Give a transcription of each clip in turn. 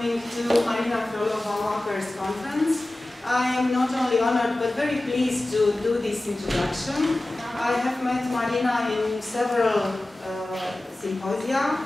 coming to Marina Frolova Walker's conference. I am not only honored but very pleased to do this introduction. I have met Marina in several uh, symposia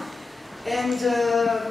and uh,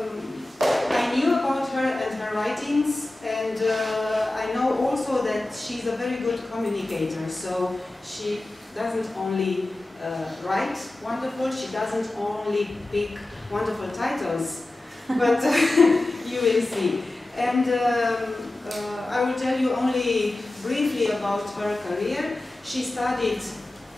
I knew about her and her writings and uh, I know also that she's a very good communicator so she doesn't only uh, write wonderful, she doesn't only pick wonderful titles, but you will see. And um, uh, I will tell you only briefly about her career. She studied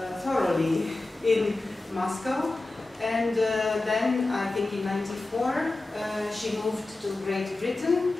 uh, thoroughly in Moscow and uh, then I think in 94 uh, she moved to Great Britain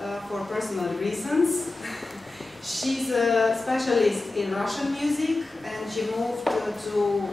uh, for personal reasons. She's a specialist in Russian music and she moved to,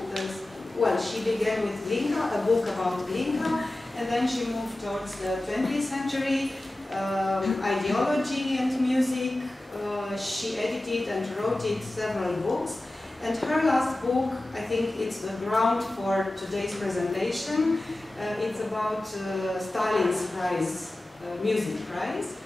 well, she began with Glinka, a book about Glinka, and then she moved towards the 20th century, um, ideology and music. Uh, she edited and wrote it several books. And her last book, I think it's the ground for today's presentation. Uh, it's about uh, Stalin's prize, uh, music prize.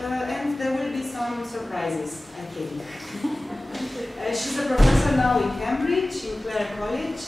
Uh, and there will be some surprises, I think. uh, she's a professor now in Cambridge, in Clare College,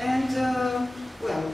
and, well,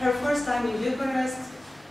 her first time in Bucharest,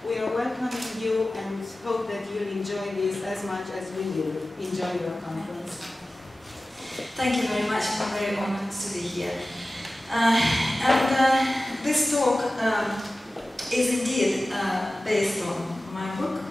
we are welcoming you and hope that you'll enjoy this as much as we will enjoy your conference. Thank you very much. I'm very honored to be here. Uh, and uh, this talk um, is indeed uh, based on my book,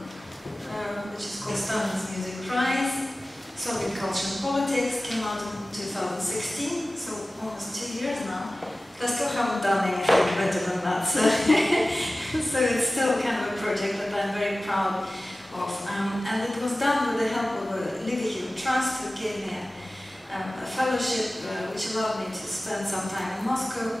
uh, which is called Stalin's Music Prize. Soviet Culture and Politics came out in 2016, so almost two years now. I still haven't done anything better than that, so, so it's still kind of a project that I'm very proud of. Um, and it was done with the help of a Leverhulme Trust, who gave me a, um, a fellowship uh, which allowed me to spend some time in Moscow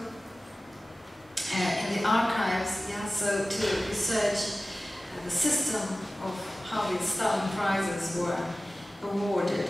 uh, in the archives, yeah, so to research uh, the system of how the Stalin prizes were awarded.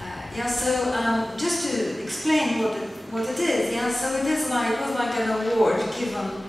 Uh, yeah, so um, just to explain what it, what it is, yeah, so it is like, it was like an award given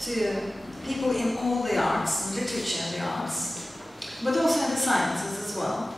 to people in all the arts, literature and the arts, but also in the sciences as well.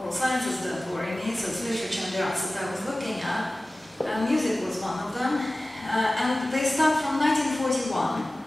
Well, sciences don't worry so it's literature and the arts that I was looking at. Uh, music was one of them, uh, and they start from 1941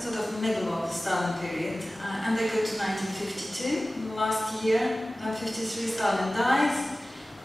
sort of middle of the Stalin period, uh, and they go to 1952. Last year, uh, 53, Stalin dies.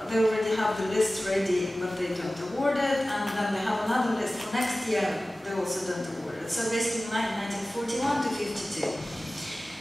They already have the list ready, but they don't award it, and then they have another list for next year. They also don't award it. So basically, 1941 to 52.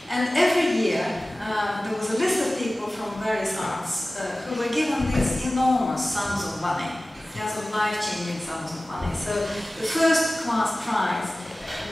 And every year, uh, there was a list of people from various arts uh, who were given these enormous sums of money. Yes, of life-changing sums of money. So the first class prize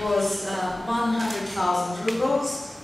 was uh, 100,000 rubles.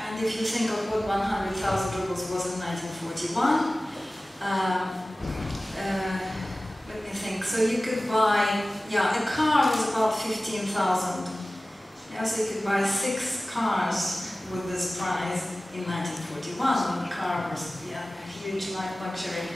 And if you think of what 100,000 rubles was in 1941, um, uh, let me think. So you could buy, yeah, a car was about 15,000. Yeah, so you could buy six cars with this price in 1941 when the car was yeah, a huge luxury.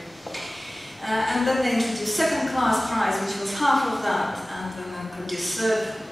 Uh, and then they introduced second class prize, which was half of that, and then they introduced third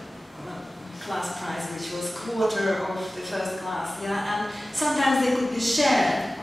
class prize, which was quarter of the first class, yeah, and sometimes they could be shared,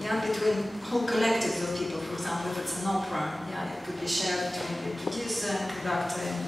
yeah, between whole collectives of people, for example, if it's an opera, yeah, it could be shared between the producer and conductor and,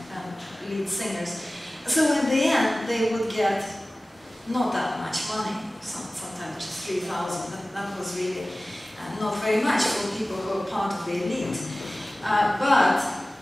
lead singers. So in the end, they would get not that much money, some, sometimes just 3,000, that, that was really uh, not very much for people who were part of the elite. Uh, but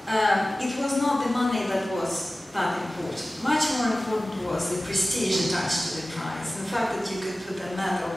um, it was not the money that was that important. Much more important was the prestige attached to the prize. The fact that you could put a medal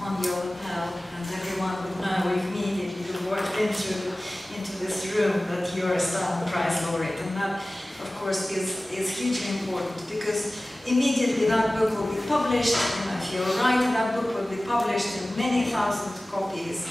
on your lapel and everyone would know immediately you walked into, into this room that you're a Stalin Prize laureate. And that, of course, is, is hugely important because immediately that book will be published. Know, if you're right, that book will be published in many thousand copies.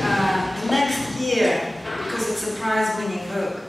Uh, next year, because it's a prize-winning book,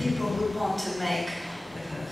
people would want to make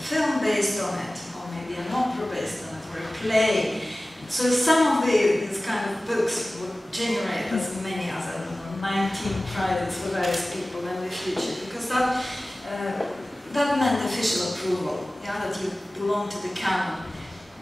film based on it, or maybe an opera based on it, or a play. So some of the, these kind of books would generate as many as, I don't know, 19 prizes for various people in the future, because that, uh, that meant official approval, yeah, that you belong to the canon.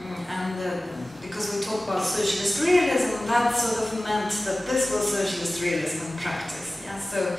Mm, and uh, because we talk about socialist realism, that sort of meant that this was socialist realism in practice. Yeah? So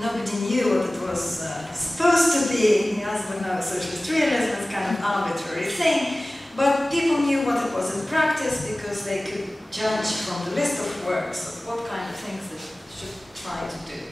nobody knew what it was uh, supposed to be. As we know, socialist realism is kind of arbitrary thing. But people knew what it was in practice because they could judge from the list of works of what kind of things they should try to do.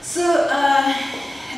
So, uh,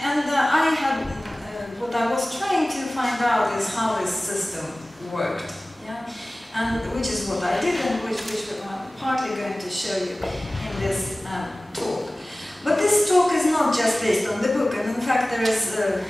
and uh, I had, uh, what I was trying to find out is how this system worked, yeah? And which is what I did and which, which I'm partly going to show you in this uh, talk. But this talk is not just based on the book, and in fact there is, uh,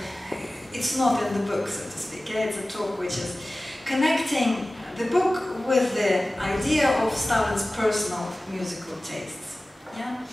it's not in the book, so to speak. It's a talk which is connecting the book with the idea of Stalin's personal musical tastes. Yeah?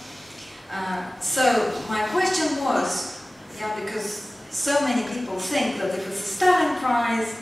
Uh, so my question was, yeah, because so many people think that if it's a Stalin Prize,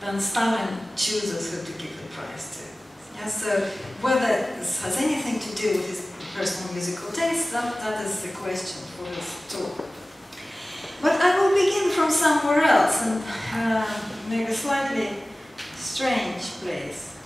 then Stalin chooses who to give the prize to. Yeah, so whether this has anything to do with his personal musical taste, that, that is the question for this talk. But I will begin from somewhere else and uh, maybe a slightly strange place.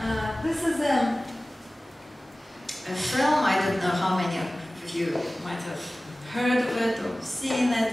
Uh, this is a, a film, I don't know how many of you might have heard of it or seen it,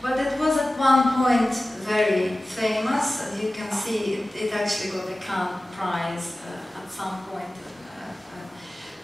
but it was at one point very famous, and you can see it, it actually got a Cannes Prize uh, at some point,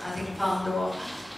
I think Palme d'Or.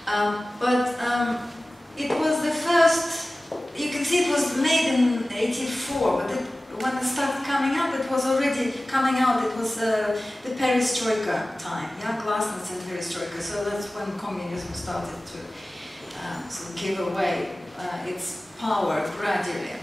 Um, but um, it was the first, you can see it was made in 84, but it, when it started coming up, it was already coming out, it was uh, the perestroika time, yeah, glasnost and perestroika, so that's when communism started to uh, sort of give away uh, its power gradually.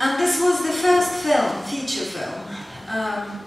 And this was the first film, feature film, um,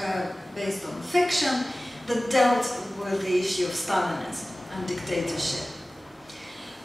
uh, based on fiction, that dealt with the issue of Stalinism and dictatorship.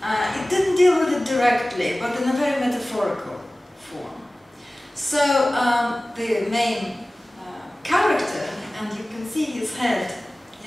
Uh, it didn't deal with it directly, but in a very metaphorical form. So um, the main uh, character, and you can see his head,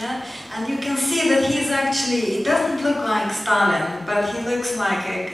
yeah, and you can see that he's actually, he doesn't look like Stalin, but he looks like a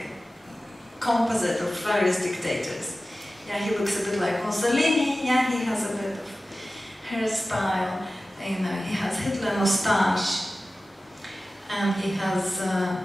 composite of various dictators. Yeah, he looks a bit like Mussolini, yeah, he has a bit of hairstyle, you know, he has Hitler mustache, and he has uh,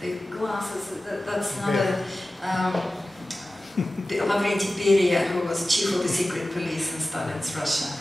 the glasses, that, that's another, um, the Lavrenti Beria, who was chief of the secret police in Stalin's Russia.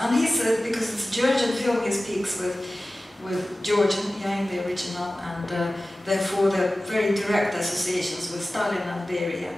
And he said, because it's Georgian film, he speaks with with Georgian, yeah, in the original, and uh, therefore there are very direct associations with Stalin and Beria.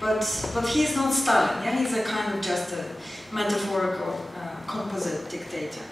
But, but he's not Stalin, yeah, he's a kind of just a metaphorical uh, composite dictator.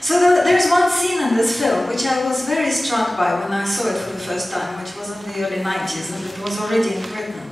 So the, there's one scene in this film which I was very struck by when I saw it for the first time, which was in the early 90s, and it was already in Britain.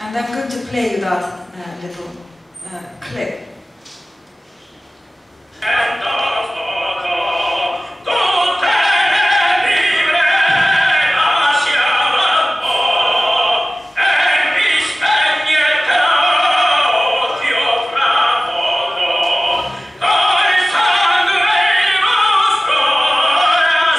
And I'm going to play you that uh, little uh, clip.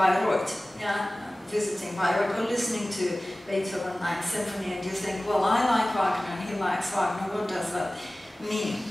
Bayreuth, yeah, visiting Bayreuth or listening to Beethoven Ninth Symphony, and you think, well, I like Wagner and he likes Wagner. What does that mean?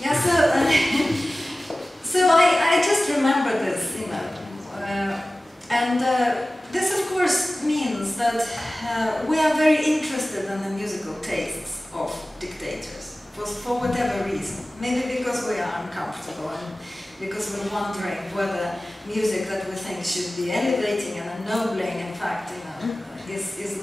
Yeah, so uh, so I, I just remember this, you know, uh, and uh, this of course means that uh, we are very interested in the musical tastes of dictators for, for whatever reason. Maybe because we are uncomfortable and because we're wondering whether music that we think should be elevating and ennobling, in fact, you know, is, is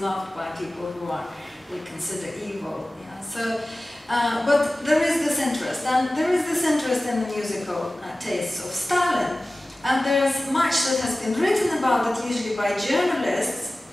loved by people who are we consider evil. Yeah? So, uh, but there is this interest, and there is this interest in the musical uh, tastes of Stalin. And there's much that has been written about it, usually by journalists,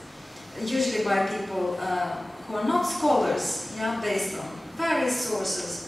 usually by people uh, who are not scholars, yeah, based on various sources.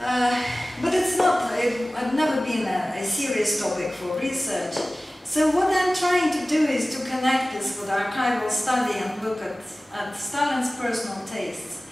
Uh, but it's not, it, I've never been a, a, serious topic for research. So what I'm trying to do is to connect this with archival study and look at, at Stalin's personal tastes.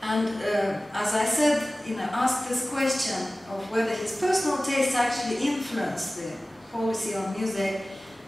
And uh, as I said, you know, ask this question of whether his personal tastes actually influenced the policy on music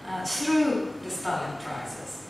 uh, through the Stalin prizes.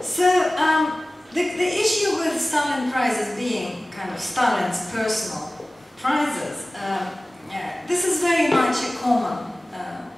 So um, the, the issue with Stalin prizes being kind of Stalin's personal prizes, uh, yeah, this is very much a common uh,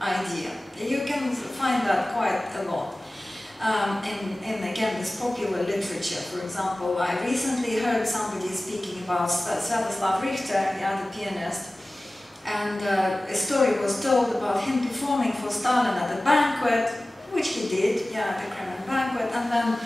idea. You can find that quite a lot. Um, in, in, again, this popular literature, for example, I recently heard somebody speaking about Sviatoslav Richter, the other pianist, and uh, a story was told about him performing for Stalin at a banquet, which he did, yeah, at the Kremlin banquet, and then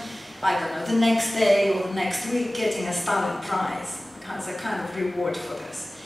I don't know, the next day or the next week getting a Stalin Prize as a kind of reward for this.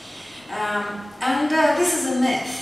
Um, and uh, this is a myth.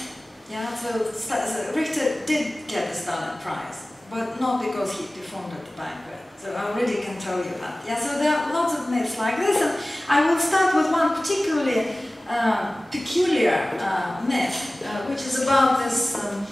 Yeah, so, so, Richter did get the Stalin Prize, but not because he performed the banquet. So I already can tell you that. Yeah, so there are lots of myths like this, and I will start with one particularly uh, peculiar uh, myth, uh, which is about this um,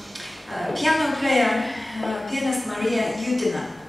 uh, piano player, uh, pianist Maria Yudina.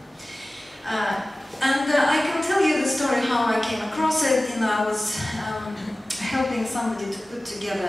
Uh, and uh, I can tell you the story how I came across it. You know, I was um, helping somebody to put together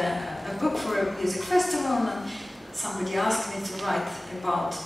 a, book for a music festival, and somebody asked me to write about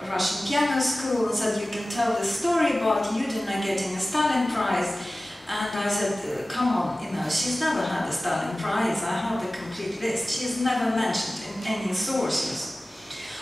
a Russian piano school and said, you can tell the story about Yudina getting a Stalin Prize. And I said, come on, you know, she's never had a Stalin Prize. I have the complete list. She's never mentioned in any sources.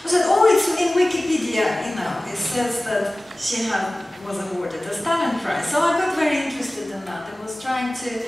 I said, oh, it's in Wikipedia, you know, it says that she had, was awarded the Stalin Prize. So I got very interested in that. I was trying to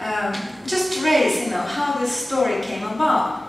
um, just trace, you know, how this story came about.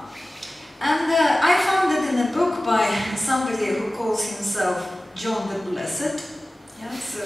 And uh, I found it in a book by somebody who calls himself John the Blessed. Yeah, so,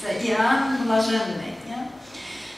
so Jan Blaženny, yeah?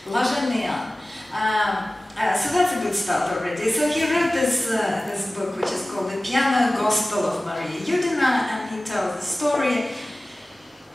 Blaženny Jan. Um, uh, so that's a good start already. So he wrote this, uh, this book which is called The Piano Gospel of Maria Yudina and he tells the story.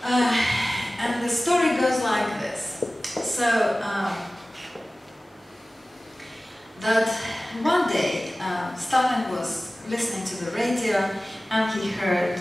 Uh, and the story goes like this. So, um, that one day uh, Stalin was listening to the radio and he heard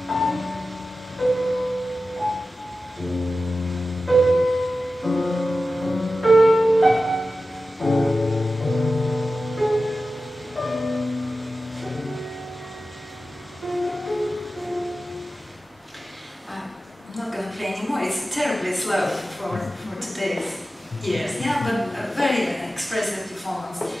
uh, this music.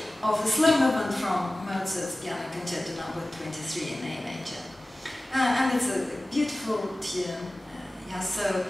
so, and it's a beautiful tune. Yeah, so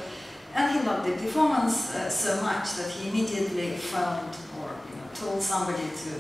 And he loved the performance uh, so much that he immediately phoned or you know, told somebody to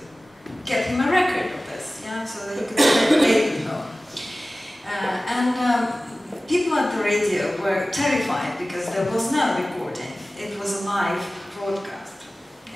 get him a record of this, yeah, so that he could play it home. Uh, and um, people at the radio were terrified because there was no recording. It was a live broadcast.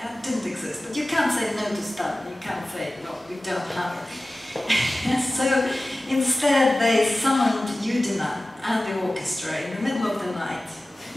It didn't exist. But you can't say no to stuff. You can't say, no, we don't have it. so instead they summoned Yudina and the orchestra in the middle of the night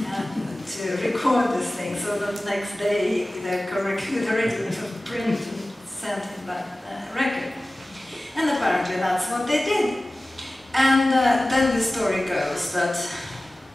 uh, to record this thing so that next day they're ready to print and send him that record. And apparently that's what they did. And uh, then the story goes that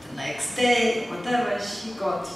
the next day, whatever, she got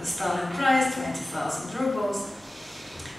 the Stalin Prize, 20,000 rubles.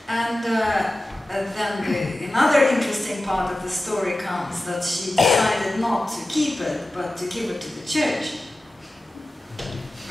And uh, then the, another interesting part of the story comes that she decided not to keep it, but to give it to the church.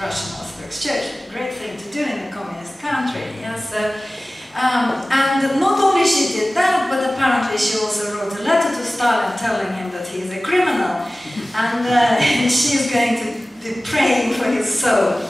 Russian Orthodox Church, great thing to do in a communist country. Yes, so, um, and not only she did that, but apparently she also wrote a letter to Stalin telling him that he is a criminal, and uh, she's going to be praying for his soul.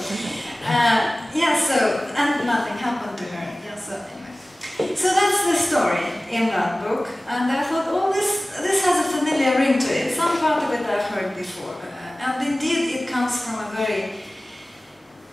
Uh, yeah, so and nothing happened to her. Yeah, so anyway, so that's the story in that book, and I thought, oh, this this has a familiar ring to it. Some part of it I've heard before, uh, and indeed it comes from a very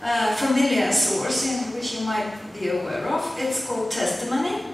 uh, familiar source in which you might be aware of. It's called Testimony.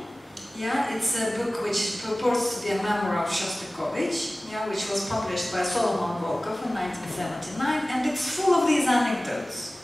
Yeah, it's a book which purports to be a memoir of Shostakovich, yeah, which was published by Solomon Volkov in 1979, and it's full of these anecdotes.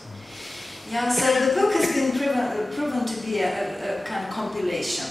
Yeah, so the book has been proven, proven to be a, a, a, kind of compilation.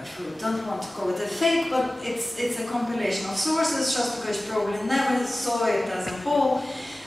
If you don't want to call it a fake, but it's it's a compilation of sources. Shostakovich probably never saw it as a whole,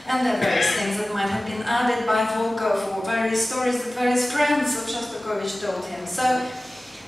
and there are various things that might have been added by Volkov or various stories that various friends of Shostakovich told him. So,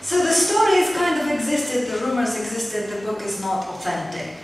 so the stories kind of existed, the rumors existed, the book is not authentic.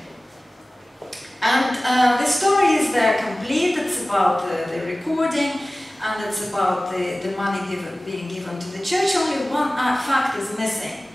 And uh, the story is there complete, it's about the, the recording, and it's about the, the money given, being given to the church. Only one fact is missing.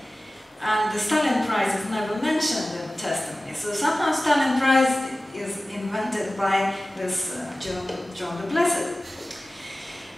And the Stalin Prize is never mentioned in the testimony. So somehow Stalin Prize is invented by this uh, John, John the Blessed.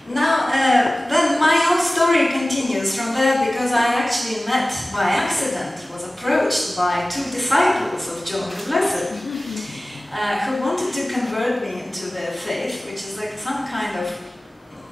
Now, uh, then my own story continues from there because I actually met by accident, was approached by two disciples of John the Blessed uh, who wanted to convert me into their faith, which is like some kind of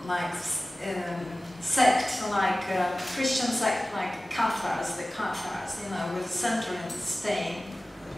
like um, sect, like a Christian sect, like Cathars, the Cathars, you know, with center in Spain,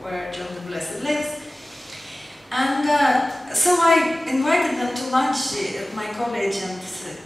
where John the Blessed lives. And uh, so I invited them to lunch at my college and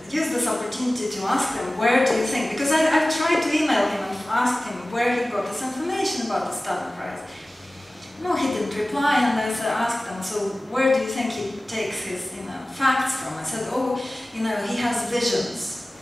used this opportunity to ask them, where do you think, because I, I tried to email him and ask him where he got this information about the Stalin Prize. No, he didn't reply, and I asked them, so where do you think he takes his facts from? I said, oh, you know, he has visions.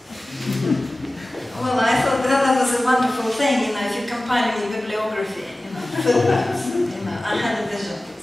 well, I thought that, that was a wonderful thing, you know, if you compile your bibliography, you know, you know, I had a vision.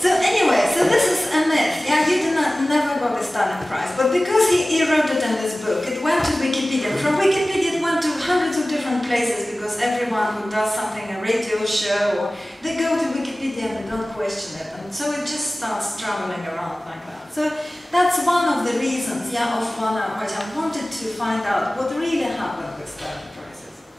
So. Anyway, so this is a myth. Yeah, he did not never got the Stalin Prize, but because he, he wrote it in this book, it went to Wikipedia. From Wikipedia, it went to hundreds of different places because everyone who does something, a radio show, they go to Wikipedia and they don't question it, and so it just starts traveling around like that. So that's one of the reasons, yeah, of one which I wanted to find out what really happened with Stalin prizes.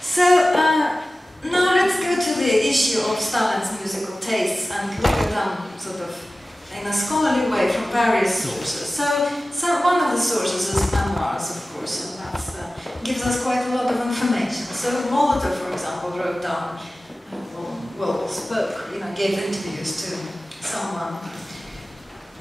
So. Uh, now let's go to the issue of Stalin's musical tastes and look at them sort of in a scholarly way from various sources. So, so one of the sources is memoirs, of course, and that uh, gives us quite a lot of information. So Molotov, for example, wrote down, well, spoke, you know, gave interviews to someone.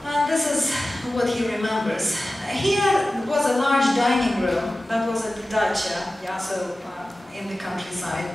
And this is what he remembers. Here was a large dining room that was at the dacha, yeah, so uh, in the countryside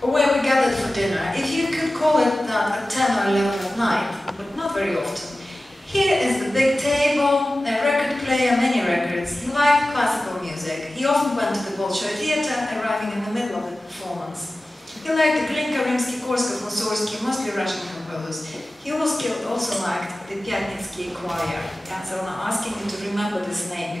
where we gathered for dinner, if you could call it that at 10 or 11 at night, but not very often. Here is the big table, a record player, many records. He liked classical music. He often went to the Bolshoi Theatre, arriving in the middle of the performance. He liked the Glinka, Rimsky-Korsakov, Mussorgsky, mostly Russian composers. He also liked the Pyatnitsky choir. And so I'm asking you to remember this name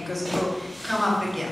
because it will come up again.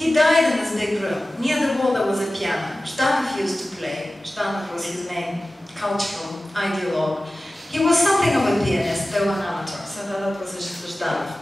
He died in his big room. Near the wall there was a piano. Zhdanov used to play. Zhdanov was his main cultural ideologue. He was something of a pianist, though an amateur, so that was Zhdanov.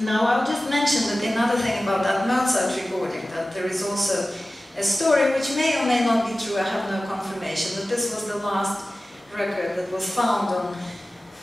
Now I'll just mention that another thing about that Mozart recording, that there is also a story which may or may not be true, I have no confirmation, that this was the last record that was found on,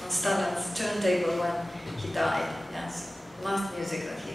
on Stalin's turntable when he died. Yes, last music that he.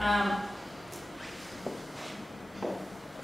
Um,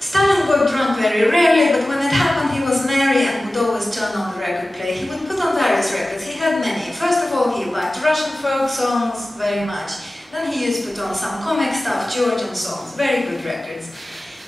Stalin got drunk very rarely, but when it happened, he was merry and would always turn on the record player. He would put on various records. He had many. First of all, he liked Russian folk songs very much. Then he used to put on some comic stuff, Georgian songs, very good records.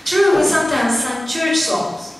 True, we sometimes sang church songs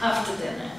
after dinner.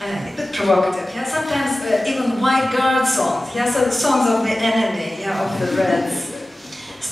Uh, a bit provocative, yeah. Sometimes uh, even white guard songs, yeah. So songs of the enemy, yeah, of the Reds.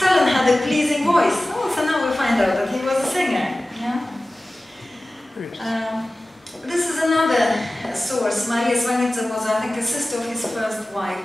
Stalin had a pleasing voice. Oh, so now we find out that he was a singer, yeah. Um, this is another source. Maria Svanidze was, I think, a sister of his first wife.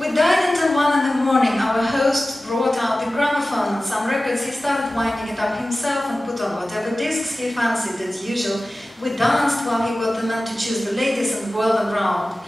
We died until one in the morning. Our host brought out the gramophone and some records. He started winding it up himself and put on whatever discs he fancied as usual. We danced while he got the men to choose the ladies and whirl them round.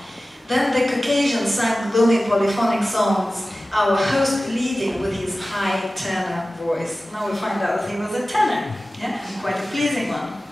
Then the Caucasian sang gloomy polyphonic songs, our host leading with his high tenor voice. Now we find out that he was a tenor, yeah, quite a pleasing one.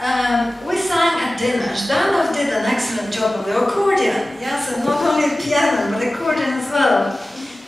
Um, we sang at dinner. Zhdanov did an excellent job on the accordion. Yes, and not only the piano, but the accordion as well.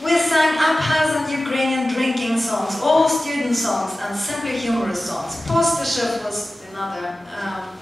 We sang Abkhaz Ukrainian drinking songs, all student songs, and simply humorous songs. Postyshev was another um,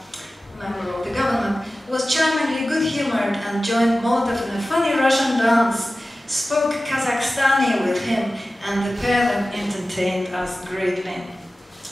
member of the government, was charmingly good-humored and joined Molotov in a funny Russian dance, spoke Kazakhstani with him, and the pair then entertained us greatly.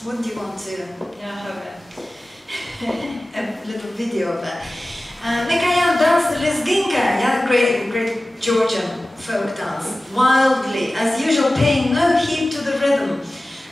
Wouldn't you want to yeah, have a a little video of that. Uh, Mikoyan danced the Lezginka, yeah, great, great Georgian folk dance, wildly, as usual, paying no heed to the rhythm.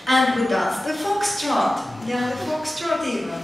And we danced the foxtrot, yeah, the foxtrot even.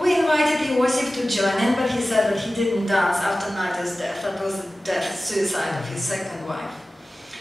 We invited Iosif to join in, but he said that he didn't dance after Nadia's death. That was the death, suicide of his second wife.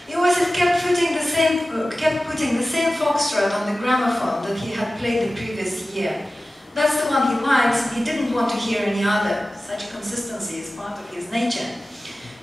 Iosif kept putting the same, kept putting the same foxtrot on the gramophone that he had played the previous year. That's the one he likes, he didn't want to hear any other. Such consistency is part of his nature.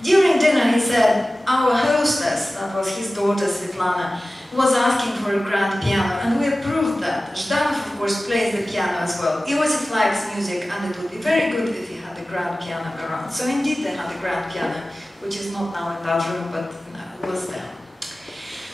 During dinner, he said, our hostess, that was his daughter Svetlana, was asking for a grand piano, and we approved that. Zhdanov, of course, plays the piano as well. Iosif likes music, and it would be very good if he had a grand piano around. So indeed, they had a grand piano, which is not now in that room, but know, was there.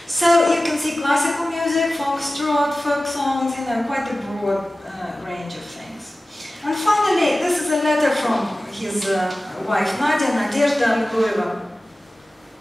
So you can see classical music, foxtrot, folk songs, you know, quite a broad uh, range of things. And finally, this is a letter from his uh, wife Nadia, Nadezhda Alliluyeva,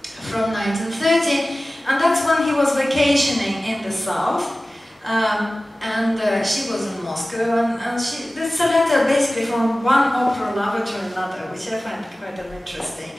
from 1930, and that's when he was vacationing in the south. Um, and uh, she was in Moscow, and, and she, this is a letter basically from one opera lover to another, which I find quite an interesting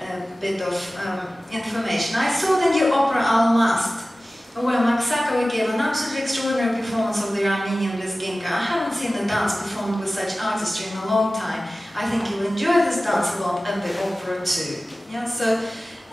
uh, bit of um, information. I saw the new opera Almast, where Maksakova gave an absolutely extraordinary performance of the Armenian Lezginka. I haven't seen a dance performed with such artistry in a long time. I think you'll enjoy this dance a lot and the opera too. Yeah, so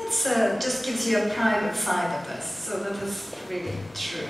it uh, just gives you a private side of this, so that is really true.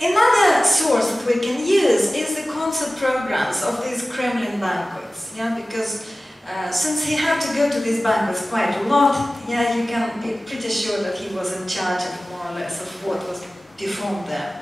Another source that we can use is the concert programs of these Kremlin banquets, yeah, because uh, since he had to go to these banquets quite a lot, yeah, you can be pretty sure that he was in charge of more or less of what was performed there.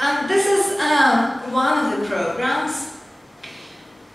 And this is um, one of the programs.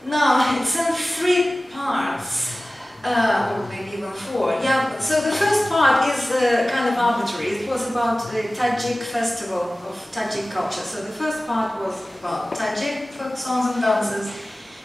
Now, it's in three parts uh, or maybe even four. Yeah, so the first part is uh, kind of arbitrary. It was about the Tajik festival of Tajik culture. So the first part was about Tajik folk songs and dances.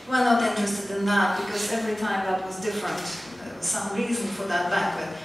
We're not interested in that because every time that was different. There was some reason for that banquet.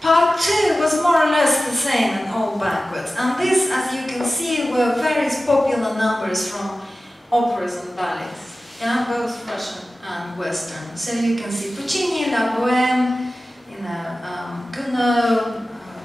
Part two was more or less the same in all banquets. And these, as you can see, were very popular numbers from operas and ballets. Yeah, both Russian and Western. So you can see Puccini, La Boheme, you know, um, Gounod, uh,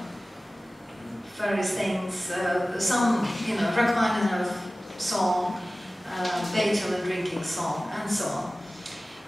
various things, uh, some, you know, Rachmaninoff song, uh, Beethoven drinking song, and so on.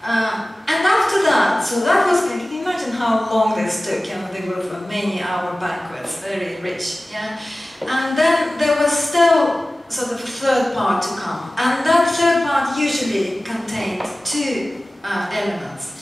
Uh, and after that, so that was, can you imagine how long this took? You know, they were for many hour banquets, very rich, yeah? And then there was still of a third part to come. And that third part usually contains two uh, elements.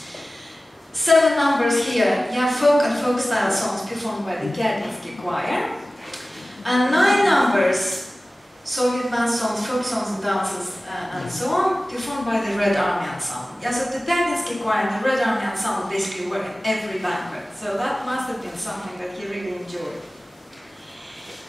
Seven numbers here, yeah, folk and folk style songs performed by the Kerdinsky choir. And nine numbers, Soviet dance songs, folk songs and dances, uh, and so on, performed by the Red Army Ensemble. Yeah, so the Kerdinsky choir and the Red Army Ensemble basically were in every banquet. So that must have been something that he really enjoyed.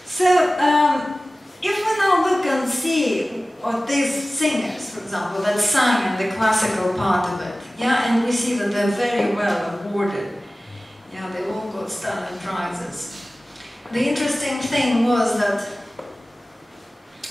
So, um, if we now look and what these singers, for example, that sang in the classical part of it, yeah, and we see that they're very well awarded. Yeah, they all got Stalin prizes. The interesting thing was that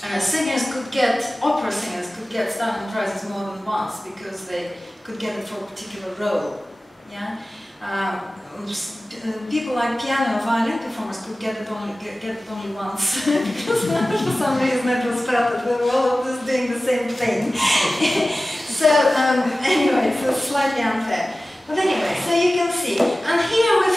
uh, singers could get, opera singers could get Stalin prizes more than once because they could get it for a particular role. Yeah, um, people like piano or violin performers could get it only get, get it only once because for some reason it was felt that we were all always doing the same thing. so um, anyway, it's slightly unfair. But anyway, so you can see, and here we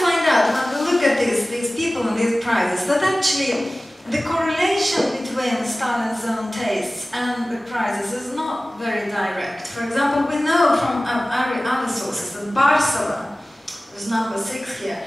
find out when we look at these these people and these prizes that actually the correlation between Stalin's own tastes and the prizes is not very direct. For example, we know from other sources that Barsova, who's number six here,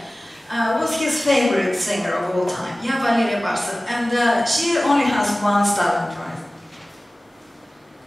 uh, was his favorite singer of all time, yeah, Valeria Barsova, and uh, she only has one Stalin prize.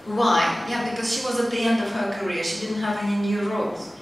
Why? Yeah, because she was at the end of her career, she didn't have any new roles.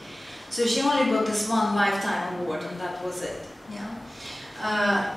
So she only got this one lifetime award and that was it, yeah. Uh,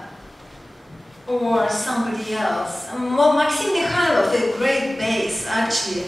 or somebody else. Um, well, Maxim Mikhailov, a great bass, actually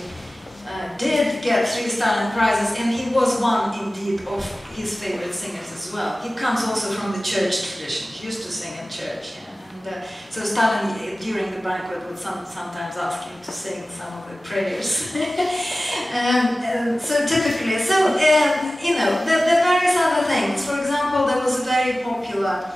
uh, did get three Stalin prizes, and he was one indeed of his favorite singers as well. He comes also from the church tradition. He used to sing in church. Yeah. And, uh, so Stalin, uh, during the banquet, would some, sometimes ask him to sing some of the prayers. um, so typically, so um, you know, there, there are various other things. For example, there was a very popular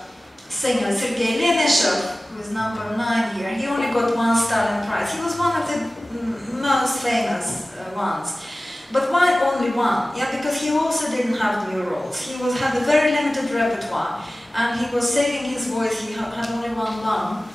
singer, Sergei Lemeshov, who is number nine here, he only got one Stalin Prize. He was one of the most famous uh, ones. But why only one? Yeah, because he also didn't have new roles. He was had a very limited repertoire, and he was saving his voice. He had only one lung.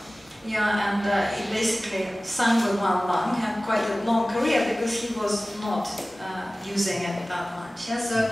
Yeah, and uh, he basically sang with one lung, had quite a long career because he was not uh, using it that much. Yeah, so,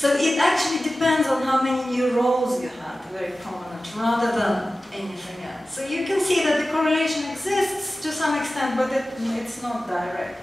so it actually depends on how many new roles you had, very prominent, rather than anything else. So you can see that the correlation exists to some extent, but it, it's not direct.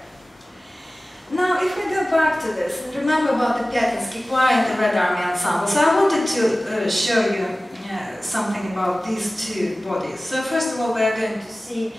Now, if we go back to this, and remember about the Pyatnitsky Choir and the Red Army Ensemble, so I wanted to uh, show you uh, something about these two bodies. So first of all, we are going to see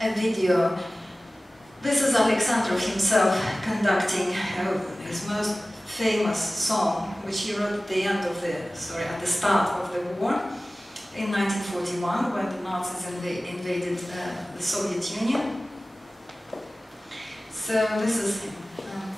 a video. This is Alexandrov himself conducting uh, his most famous song, which he wrote at the end of the, sorry, at the start of the war in 1941 when the Nazis inv invaded uh, the Soviet Union. So this is um,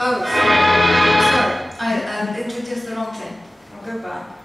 oh, sorry, I uh, introduced the wrong thing. I'll go back.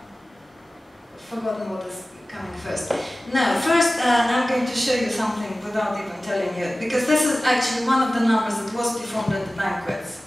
Forgotten what is coming first. Now, first uh, I'm going to show you something without even telling you, because this is actually one of the numbers that was performed at the banquets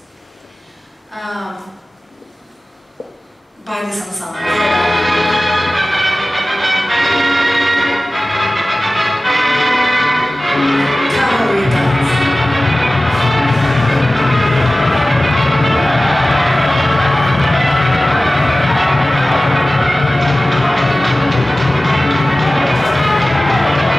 um, by this ensemble.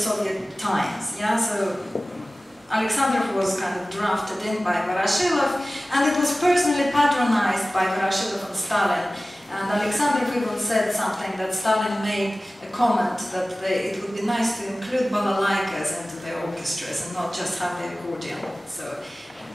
Soviet times, yeah, so Alexander was kind of drafted in by Voroshilov, and it was personally patronized by Voroshilov and Stalin. And Alexander even said something that Stalin made a comment that they, it would be nice to include balalaikas into the orchestras and not just have the accordion. So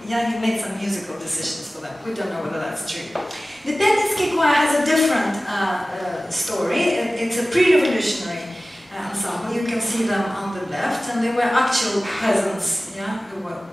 yeah, he made some musical decisions for them. We don't know whether that's true. The Pyatnitsky choir has a different uh, uh, story. It's a pre-revolutionary ensemble. You can see them on the left, and they were actual peasants, yeah, who were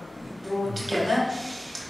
brought together.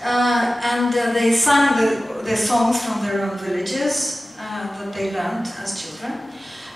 Uh, and uh, they sang the, the, songs from their own villages uh, that they learned as children.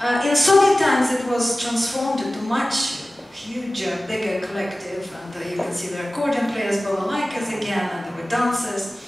Uh, in Soviet times, it was transformed into much huger, bigger collective, and uh, you can see the accordion players, balalaikas again, and there were dancers.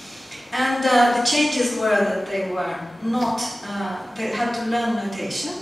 And uh, the changes were that they were not, they had to learn notation,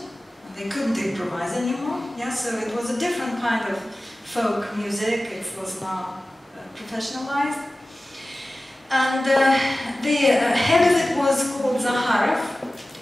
they couldn't improvise anymore. Yeah, so it was a different kind of folk music. It was now uh, professionalized. And uh, the uh, head of it was called Zakharov.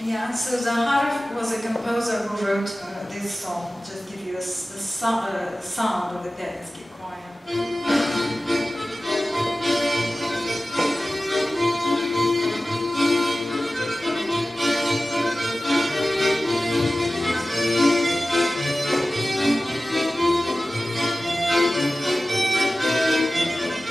Yeah, so Zakharov was a composer who wrote uh, this song. Just give you a, a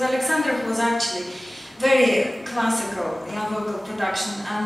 so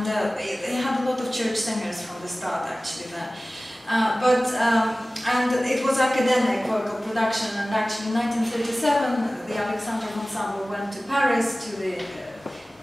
uh, lot of church singers from the start, actually. There, uh, but um, and it was academic vocal production. And actually, in 1937, the Alexandrov Ensemble went to Paris to the uh,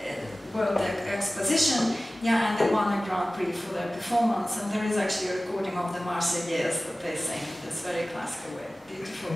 uh, World Exposition. Yeah, and they won a Grand Prix for their performance, and there is actually a recording of the Marseillaise that they sing in this very classical way, beautiful,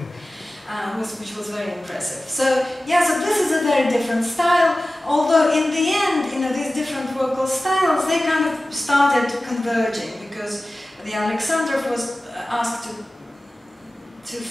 uh, which was very impressive. So, yeah, so this is a very different style, although in the end, you know, these different vocal styles, they kind of started converging, because the Alexandrov was asked to, to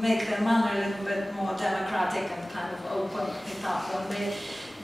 make their manner a little bit more democratic and kind of open it up when they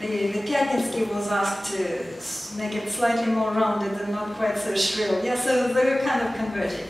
the, the Pyatnitsky was asked to make it slightly more rounded and not quite so shrill. Yeah, so they were kind of converging.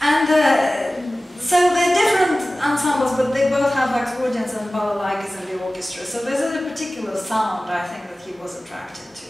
And uh, so but they both have accordions and balalaikas in the orchestra. So there's a particular sound, I think, that he was attracted to.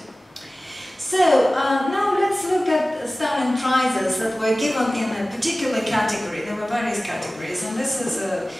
So uh, now let's look at Stalin prizes that were given in a particular category. There were various categories, and this is a,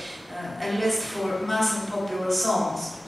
a list for mass and popular songs.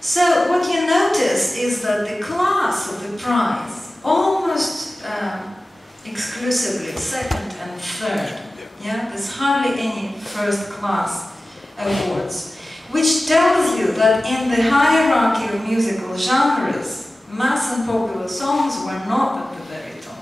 So what you notice is that the class of the prize almost um, exclusively second and third. Yeah, there's hardly any first class awards, which tells you that in the hierarchy of musical genres, mass and popular songs were not at the very top.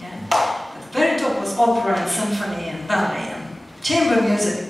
Yeah? At the very top was opera and symphony and ballet and chamber music.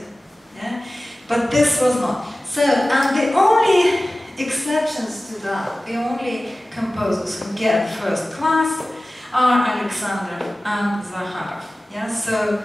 Yeah? But this was not. So, and the only exceptions to that, the only composers who get first class are Alexandrov and Zakharov. Yeah, so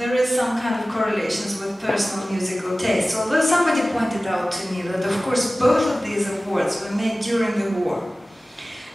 there is some kind of correlations with personal musical taste. Although somebody pointed out to me that, of course, both of these awards were made during the war.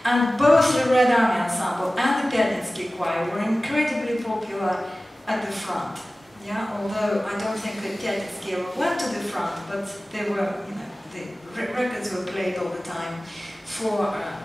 And both the Red Army Ensemble and the Pyatnitsky Choir were incredibly popular at the front. Yeah, although I don't think the Pyatnitsky ever went to the front, but they were, you know, the records were played all the time for, uh,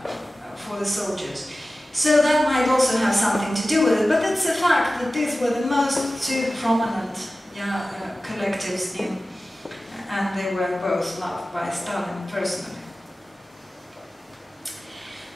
for the soldiers. So that might also have something to do with it, but it's a fact that these were the most two prominent yeah, uh, collectives in, and they were both loved by Stalin personally.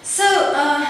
So, uh,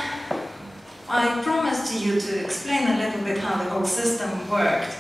I promised to you to explain a little bit how the whole system worked.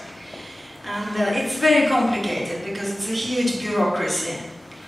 And uh, it's very complicated because it's a huge bureaucracy.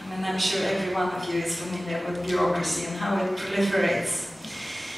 I mean, I'm sure every one of you is familiar with bureaucracy and how it proliferates.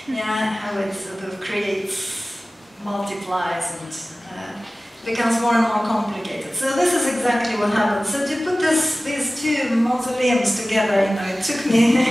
Yeah, how it sort of creates, multiplies, and uh, becomes more and more complicated. So this is exactly what happened. So to put this, these two mausoleums together, you know, it took me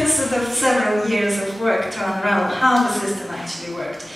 sort of several years of work to unravel how the system actually worked.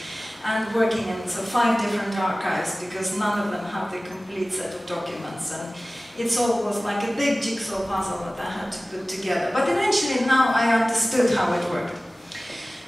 And working in so five different archives because none of them have the complete set of documents. And it's all was like a big jigsaw puzzle that I had to put together. But eventually now I understood how it worked.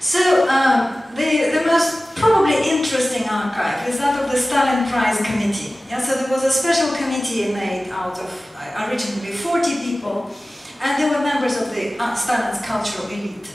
So um, the, the most probably interesting archive is that of the Stalin Prize Committee. Yeah, so there was a special committee made out of uh, originally 40 people, and they were members of the uh, Stalin's cultural elite.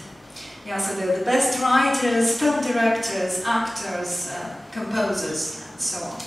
Yeah, so they were the best writers, film directors, actors, uh, composers, and so on.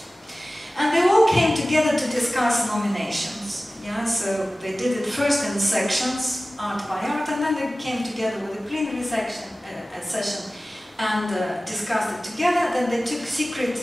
And they all came together to discuss nominations. Yeah, so they did it first in sections, art by art, and then they came together with a plenary section, session and uh, discussed it together. Then they took secret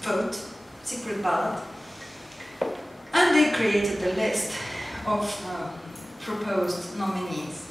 vote, secret ballot, and they created the list of uh, proposed nominees.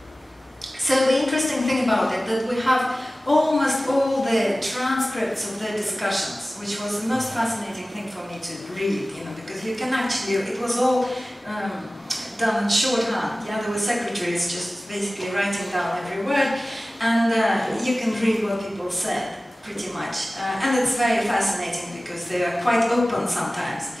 So the interesting thing about it that we have almost all the transcripts of their discussions, which was the most fascinating thing for me to read, you know, because you can actually, it was all um, done in shorthand. Yeah, there were secretaries just basically writing down every word, and uh, you can read what people said, pretty much. Uh, and it's very fascinating because they are quite open sometimes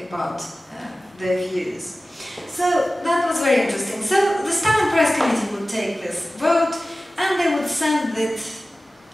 about uh, their views. So that was very interesting. So the Stalin Prize Committee would take this vote and they would send it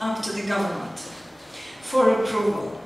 up to the government for approval.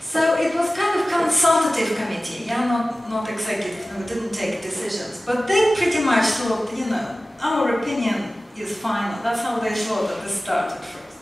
So it was kind of consultative committee, yeah, not, not executive, no, didn't take decisions. But they pretty much thought, you know, our opinion is final. That's how they thought that this started first.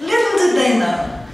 Little did they know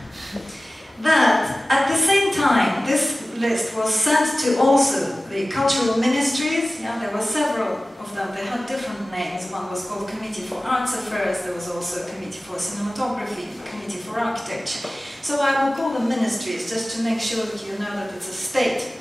that at the same time this list was sent to also the cultural ministries. Yeah, there were several of them. They had different names. One was called Committee for Arts Affairs. There was also a Committee for Cinematography, Committee for Architecture. So I will call them ministries just to make sure that you know that it's a state,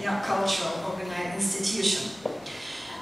yeah, cultural organized institution.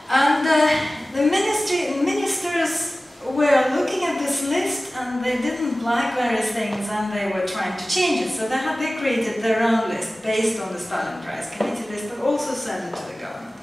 And uh, the ministry, ministers were looking at this list and they didn't like various things and they were trying to change it. So they, had, they created their own list based on the Stalin Prize Committee list but also sent it to the government.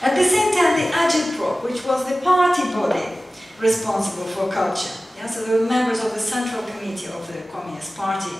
At the same time, the Agitprop, which was the party body responsible for culture, yeah, so they were members of the Central Committee of the Communist Party,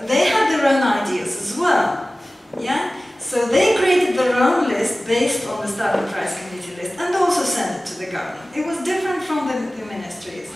they had their own ideas as well. Yeah? So they created their own list based on the Stalin Prize Committee list and also sent it to the government. It was different from the, the ministries.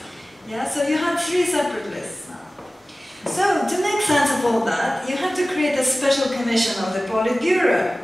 Yeah, so you had three separate lists now. So to make sense of all that, you had to create a special commission of the Politburo,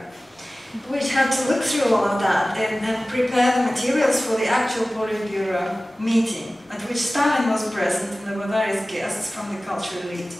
which had to look through all of that and then prepare the materials for the actual Politburo meeting, at which Stalin was present and there were various guests from the cultural elite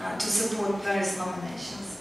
uh, to support various nominations.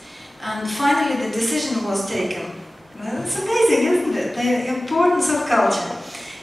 And finally, the decision was taken. Well, it's amazing, isn't it? The importance of culture.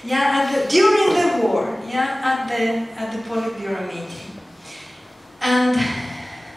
Yeah, the, during the war, yeah, at the at the Politburo meeting. And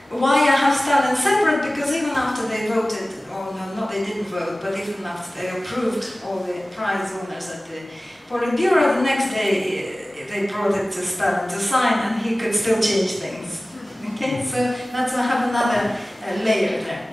why I have Stalin separate? Because even after they voted, or no, no, they didn't vote, but even after they approved all the prize winners at the Politburo, the next day they brought it to Stalin to sign, and he could still change things. Okay, so that's I have another uh, layer there.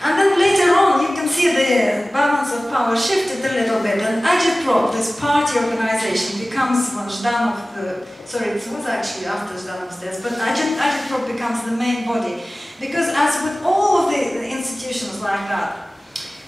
And then later on, you can see the balance of power shifted a little bit, and Agitprop, this party organization, becomes when Zhdanov, the, sorry, it was actually after Zhdanov's death, but Agit, Agitprop becomes the main body. Because as with all of the, the institutions like that,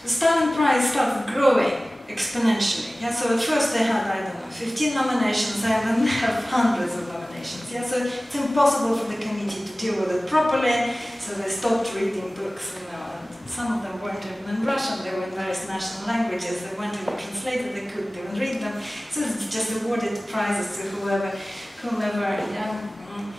the Stalin Prize started growing exponentially. Yeah, so at first they had, I don't know, 15 nominations, and then they have hundreds of nominations. Yeah, so it's impossible for the committee to deal with it properly, so they stopped reading books, you know, some of them weren't even in Russian, they were in various national languages, they weren't even translated, they couldn't even read them, so it's just awarded prizes to whoever, whomever, yeah. mm.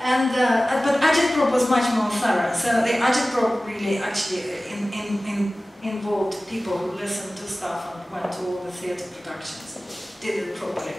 And, uh, but Agitprop was much more thorough, so the Agitprop really actually in, in, in involved people who listened to stuff and went to all the theatre productions, did it properly.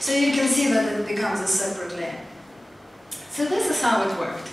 So you can see that it becomes a separate layer. So this is how it worked.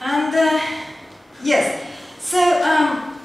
And uh, yes, so um,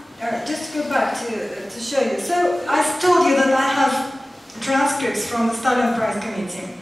just to go back to, to show you. So I told you that I have transcripts from the Stalin Prize Committee.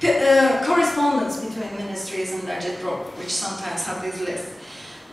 P uh, correspondence between ministries and Agitprop, which sometimes have these lists.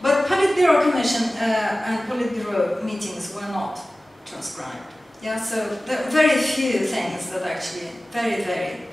But Politburo Commission uh, and Politburo meetings were not transcribed. Yeah, so there are very few things that actually, very, very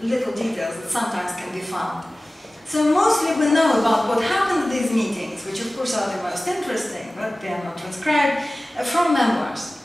little details that sometimes can be found. So mostly we know about what happened at these meetings, which of course are the most interesting, but they are not transcribed, uh, from memoirs.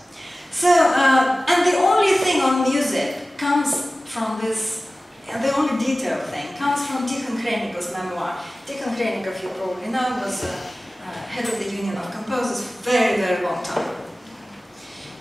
So, uh, and the only thing on music comes from this, uh, the only detailed thing comes from Tikhon Khrennikov's memoir. Tikhon Khrennikov, you probably know, was uh, uh, head of the Union of Composers for a very, very long time,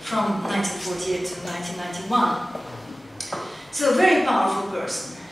from 1948 to 1991. So a very powerful person.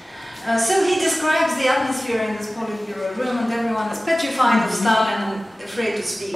Uh, so he describes the atmosphere in this Politburo room and everyone is petrified of Stalin and afraid to speak.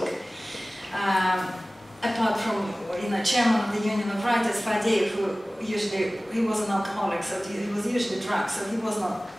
Um, apart from you know, chairman of the Union of Writers, Fadeev, who usually, he was an alcoholic, so he, he was usually drunk, so he was not,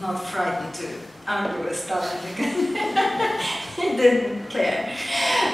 not frightened to argue with Stalin because he didn't care.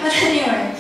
But anyway,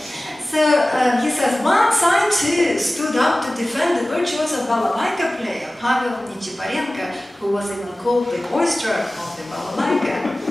so uh, he says, I too stood up to defend the virtues of balalaika player, Pavel Nechiporenko, who was even called the oyster of the balalaika.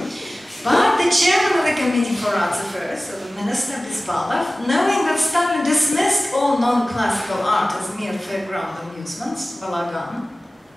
But the chairman of the Committee for Arts Affairs, so the Minister Bespalov, knowing that Stalin dismissed all non-classical art as mere fairground amusements, balagan,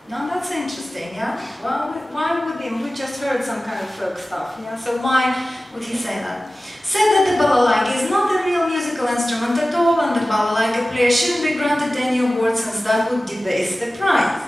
now that's interesting, yeah? Well, why would he? We just heard some kind of folk stuff, yeah? So why would he say that? Said that the balalaika is not a real musical instrument at all and the balalaika player shouldn't be granted any award since that would debase the prize.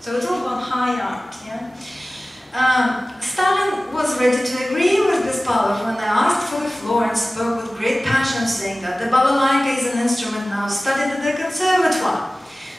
So it's all about high art, yeah? Um, Stalin was ready to agree with Bespalov when I asked for the floor and spoke with great passion saying that the balalaika is an instrument now studied at the conservatoire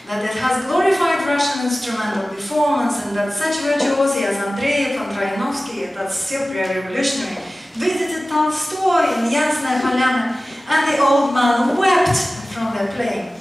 that it has glorified Russian instrumental performance and that such virtuosi as Andreev and Troyanovsky, that's still pre-revolutionary, visited Tolstoy in Yasnaya Polyana, and the old man wept from their playing.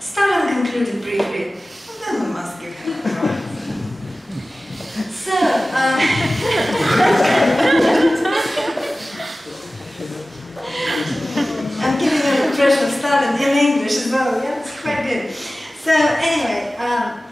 Stalin concluded briefly, then we must give him. So, uh, I'm giving an impression of Stalin in English as well, yeah, it's quite good. So anyway, um,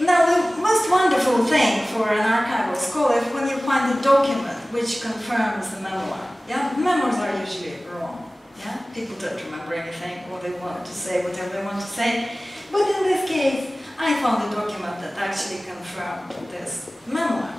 now the most wonderful thing for an archival scholar is when you find a document which confirms the memoir. Yeah, memoirs are usually wrong. Yeah, people don't remember anything, or they want to say whatever they want to say. But in this case, I found a document that actually confirmed this memoir.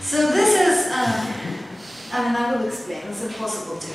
So this is, uh, I mean, I will explain. It's impossible to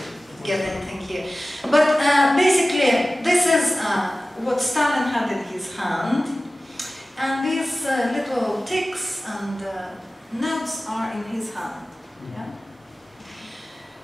get anything here. But uh, basically, this is uh, what Stalin had in his hand. And these uh, little ticks and uh, notes are in his hand. Yeah?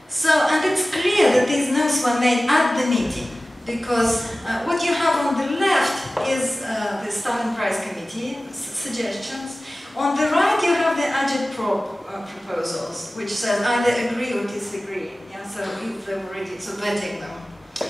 So, and it's clear that these notes were made at the meeting because uh, what you have on the left is uh, the Stalin Prize Committee suggestions. On the right you have the Agitprop uh, proposals, which says either agree or disagree. Yeah, so they've already so vetting them.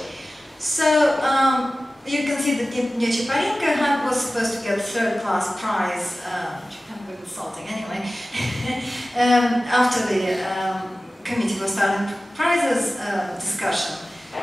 So um, you can see that Nechiporenko was supposed to get third class prize, uh, kind of insulting anyway, um, after the um, committee for Stalin prizes uh, discussion.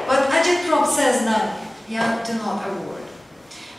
But Agitprop says no, yeah, do not award.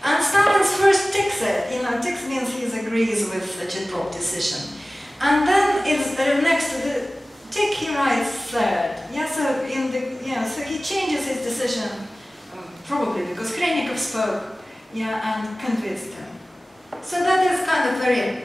And Stalin's first ticks it, you know, ticks means he agrees with the Agitprop decision. And then it's uh, next to the tick he writes third. Yeah, so in the, yeah, so he changes his decision probably because Khrennikov spoke yeah, and convinced him. So that is kind of very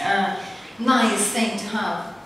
uh, nice thing to have.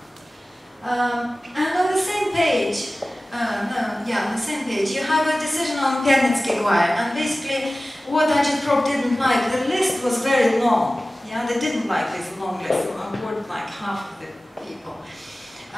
Um, and on the same page, uh, no, yeah, on the same page, you have a decision on Pyatnitsky choir, and basically what Agitprop didn't like, the list was very long. Yeah, they didn't like this long list, award like half of the people.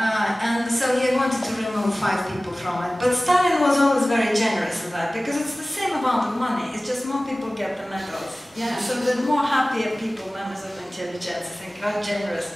Uh, and so he wanted to remove five people from it. But Stalin was always very generous in that because it's the same amount of money. It's just more people get the medals. Yeah. So the more happier people, members of the intelligence, I think, are generous.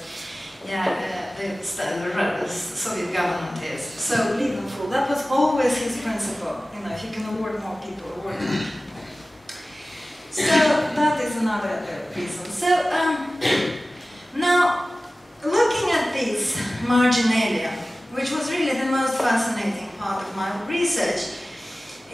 Yeah, uh, the, the, Soviet government is. So leave them full. That was always his principle. You know, if you can award more people, award more. So that is another reason. So um, now looking at these marginalia, which was really the most fascinating part of my research,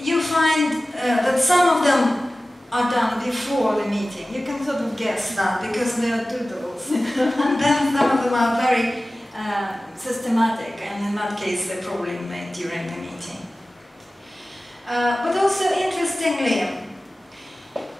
you find uh, that some of them are done before the meeting. You can sort of guess that because they are doodles. and then some of them are very uh, systematic, and in that case, they're probably made during the meeting. Uh, but also, interestingly,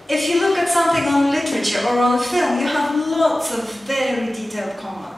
if you look at something on literature or on film, you have lots of very detailed com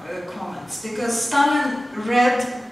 because Stalin read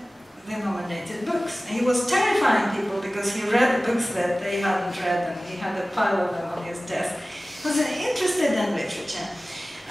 the nominated books. He was terrifying people because he read the books that they hadn't read and he had a pile of them on his desk. He was interested in literature.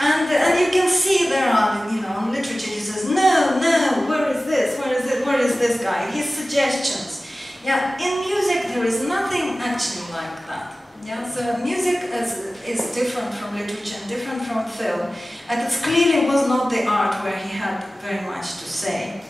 And, and you can see there are, you know, on literature he says, no, no, where is this, where is it, where is this guy? His suggestions. Yeah, in music there is nothing actually like that. Yeah, so music is, is different from literature and different from film, and it clearly was not the art where he had very much to say.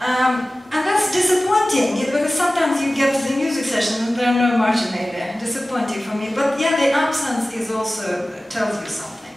Um, and that's disappointing, because sometimes you get to the music session and there are no marginalia. Disappointing for me, but yeah, the absence is also tells you something.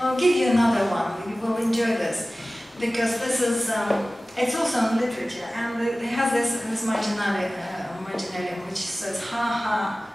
I'll give you another one. You will enjoy this because this is um, it's also in literature, and it has this this marginalia, uh, marginalia which says ha ha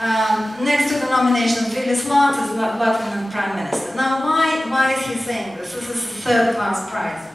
um, next to the nomination of Vilis Latsis as Latvian Prime Minister. Now, why, why is he saying this? This is a third-class prize.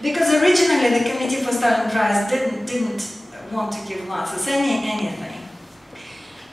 Because originally the Committee for Stalin Prize didn't, didn't want to give Latsis any, anything.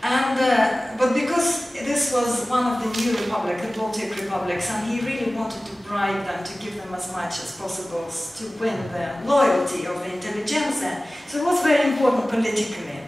And, uh, but because this was one of the new republics, the Baltic republics, and he really wanted to bribe them to give them as much as possible to win the loyalty of the intelligentsia, so it was very important politically.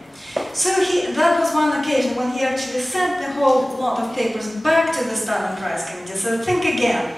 So he, that was one occasion when he actually sent the whole lot of papers back to the Stalin Prize Committee. So think again.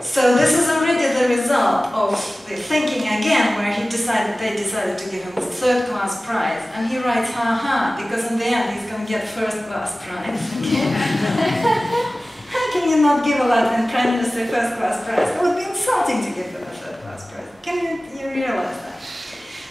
So this is already the result of the thinking again, where he decided they decided to give him the third class prize, and he writes ha ha because in the end he's going to get first class prize. How can you not give a Latvian prime minister first class prize? It would be insulting to give them a third class prize. Can you, you realize that?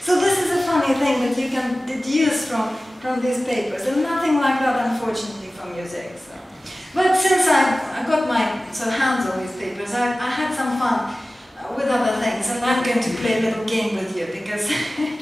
So this is a funny thing that you can deduce from, from these papers, and nothing like that, unfortunately, for music. So. But since I, I got my so hands on these papers, I, I had some fun uh, with other things, and I'm going to play a little game with you, because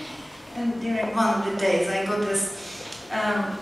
and during one of the days I got this, um,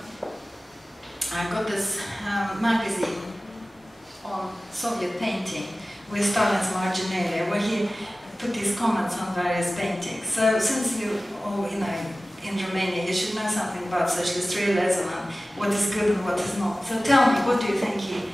I got this um, magazine on Soviet painting with Stalin's marginalia, where he put these comments on various paintings. So since you all, you know, in Romania, you should know something about socialist realism and what is good and what is not. So tell me, what do you think he,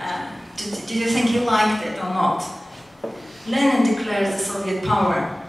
uh, did, did you think he liked it or not? Lenin declares the Soviet power.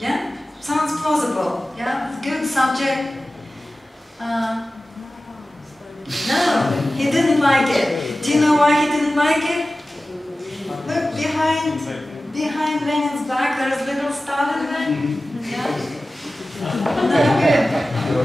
Yeah? Sounds plausible. Yeah? Good subject. Uh, no, he didn't like it. Do you know why he didn't like it? Look behind, behind Lenin's back, there's little Stalin there. Mm-hmm. Yeah. No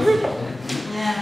good. Yeah.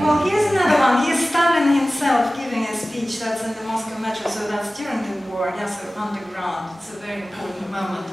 Well, here's another one. Here's Stalin himself giving a speech that's in the Moscow metro, so that's during the war, yes, so underground. It's a very important moment,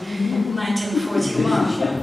1941.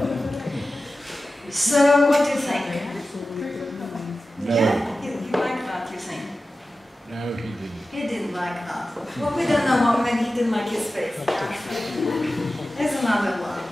So, what do you think? No. Yeah, you, you like you think? No, he didn't. He didn't like that. Well, we don't know what, maybe he didn't like his face. There's another one.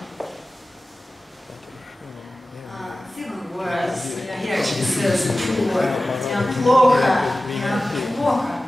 Uh, it's even worse. Yeah, he actually says poor. Yeah, плохо. Yeah, плохо.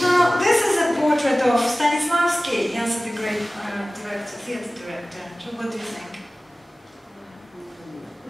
Now, this is a portrait of Stanislavski, yes, the great uh, director, theater director. So what do you think?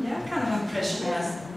Yeah, kind of impressionist, lovely. Uh, very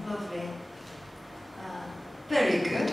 good.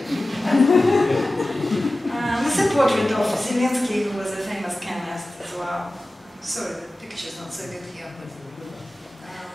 um, this is a portrait of Zelinsky, who was a famous chemist as well. sorry, the picture's not so good here, but um,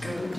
good.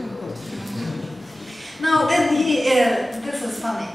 Now then he, uh, this is funny.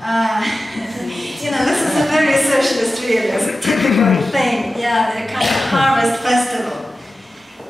Uh, you know, this is a very socialist realist, typical thing. Yeah, the kind of harvest festival.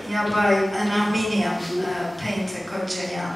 Yeah, by an Armenian uh, painter called. You know,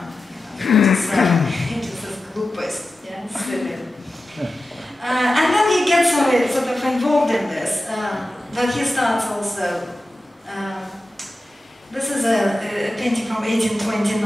just, uh, is Uh, and then he gets sort of, sort of involved in this. Uh, but he starts also. Uh, this is a, a, painting from 1829.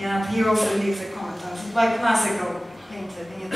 Yeah, he also leaves a comment on it. By classical painter in.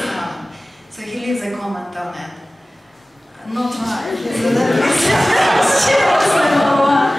So he leaves a comment on it. Not right. So that is she also number one.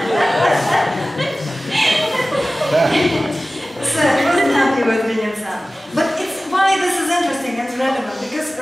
so he wasn't happy with Vignazan. But it's why this is interesting and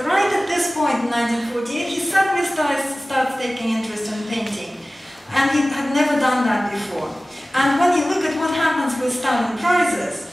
right at this point in 1948, he suddenly starts, starts taking interest in painting. And he had never done that before. And when you look at what happens with Stalin prizes,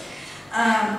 um,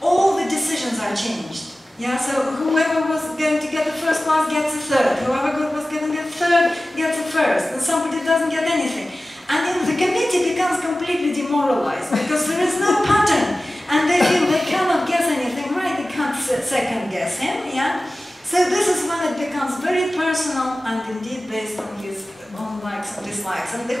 all the decisions are changed. Yeah, so whoever was going to get the first class gets a third. Whoever was going to get third gets a first. And somebody doesn't get anything. And then the committee becomes completely demoralized because there is no pattern. And they feel they cannot guess anything right, they can't second guess him, yeah? So this is when it becomes very personal and indeed based on his own likes and dislikes. And the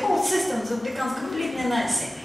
whole system so becomes completely messy.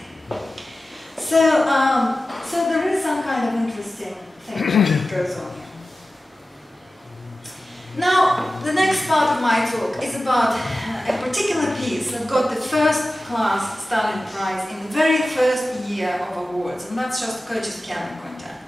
So, um, so there is some kind of interesting thing that goes on. Now, the next part of my talk is about a particular piece that got the first class Stalin Prize in the very first year of awards, and that's just Shostakovich's piano quintet.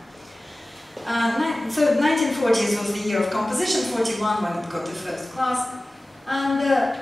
Uh, so 1940s was the year of composition, 41 when it got the first class, and uh,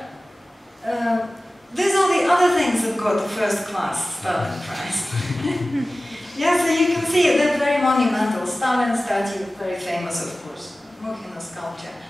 uh, these are the other things that got the first class Stalin Prize. yeah, so you can see they're very monumental. Stalin statue, very famous, of course. Mukhina sculpture.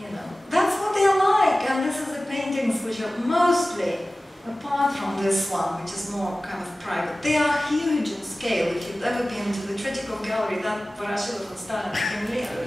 You know, that's what they're like, and this is the paintings which are mostly, apart from this one, which is more kind of private, they are huge in scale. If you've ever been to the Tretyakov gallery, that Voroshilov and Stalin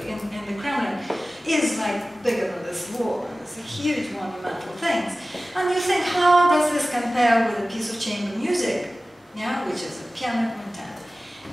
in, in the Kremlin is like bigger than this wall. It's a huge monumental thing. And you think, how does this compare with a piece of chamber music, yeah, which is a piano quintet,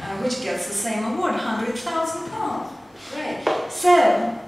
uh, which gets the same award, 100,000 pounds. Great. So,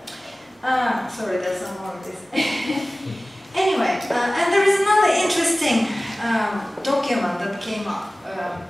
uh, sorry, there's some more of this. anyway, uh, and there is another interesting um, document that came up. Um,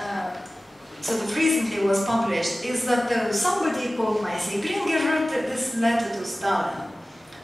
uh, sort of recently was published, is that uh, somebody called Moisey Grinberg wrote this letter to Stalin,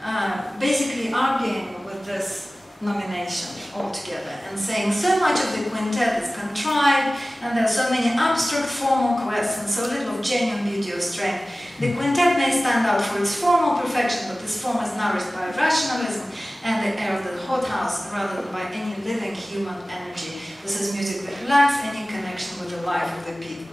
uh, basically arguing with this nomination altogether and saying so much of the quintet is contrived and there are so many abstract formal quests and so little of genuine beauty or strength the quintet may stand out for its formal perfection, but this form is nourished by rationalism and the air of the hothouse rather than by any living human energy. This is music that lacks any connection with the life of the people.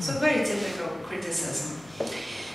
So very typical criticism.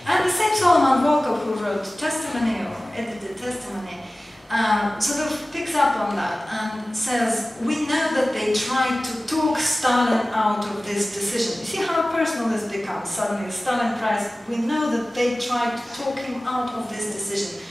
And the same Solomon Volkov who wrote Testimony or edited Testimony um, sort of picks up on that and says, we know that they tried to talk Stalin out of this decision. You see how personal this becomes suddenly, Stalin Prize. We know that they tried to talk him out of this decision.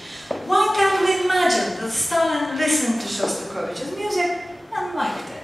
Why can't we imagine that Stalin listened to Shostakovich's music and liked it?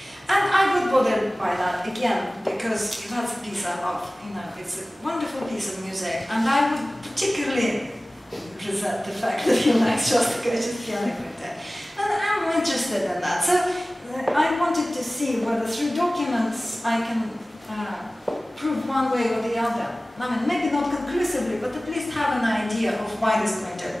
And I would bother by that again, because that's a piece I love. You know, it's a wonderful piece of music, and I would particularly resent the fact that he likes Shostakovich's piano quintet. And I'm interested in that. So uh, I wanted to see whether through documents I can uh, prove one way or the other. I mean, maybe not conclusively, but at least have an idea of why this quintet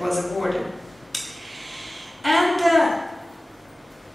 was awarded. And uh,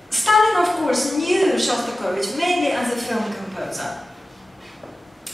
Stalin, of course, knew Shostakovich mainly as a film composer.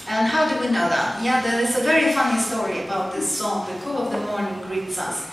And how do we know that? Yeah, there is a very funny story about this song, The Cool of the Morning Greets Us.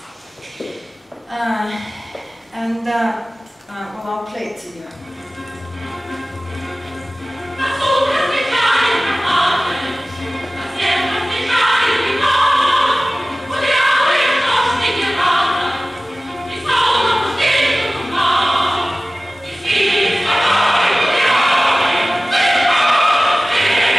Uh, and, uh, uh, well, I'll play it to you.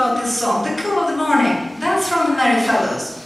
About this song, The Cool of the Morning. That's from the Merry Fellows.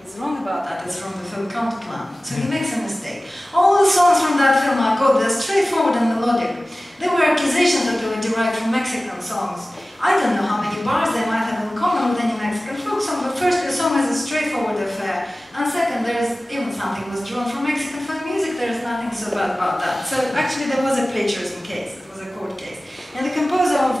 He's wrong about that, it's from the film Counterplan. So he makes a mistake. All the songs from that film are good, they're straightforward and melodic. There were accusations that they were derived from Mexican songs. I don't know how many bars they might have in common with any Mexican folk song, but first, the song is a straightforward affair. And second, there is even something was drawn from Mexican folk music, there is nothing so bad about that. So actually, there was a plagiarism case, it was a court case. And the composer of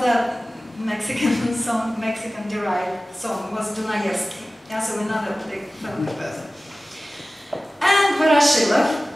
that Mexican song, Mexican derived song, was Dunayevsky. Yeah, so another big film composer. And Voroshilov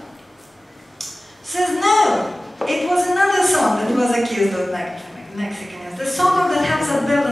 says no, it was another song that was accused of Mexican. The song of the Hamza Bell.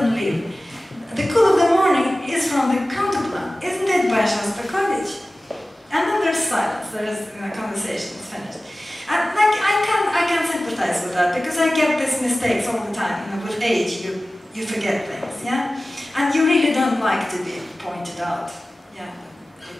The Cool of the Morning is from the counterplan, isn't it, by Shostakovich? And then there's silence, there is know, conversation, it's finished. And like, I can Sympathize with that because I get these mistakes all the time. You know, with age, you you forget things, yeah, and you really don't like to be pointed out. Yeah,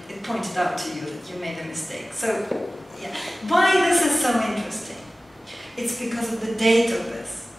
it, it pointed out to you that you made a mistake. So, yeah, why this is so interesting? It's because of the date of this.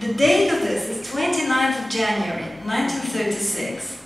The date of this is 29th of January 1936,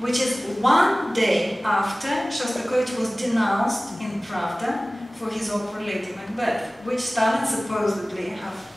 which is one day after Shostakovich was denounced in Pravda for his opera Lady Macbeth, which Stalin supposedly have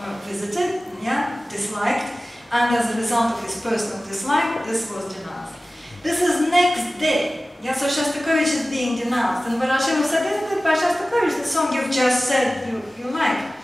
uh, visited, yeah, disliked, and as a result of his personal dislike, this was denounced. This is next day. Yeah, so Shostakovich is being denounced, and Voroshilov said, isn't it by Shostakovich, the song you've just said you, you like?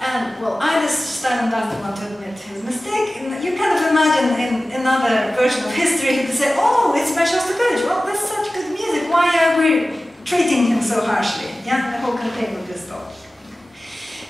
And well, either Stalin doesn't want to admit his mistake. You kind of imagine in another version of history, he could say, oh, it's by Shostakovich. Well, that's such good music. Why are we treating him so harshly. Yeah, the whole campaign would just stop.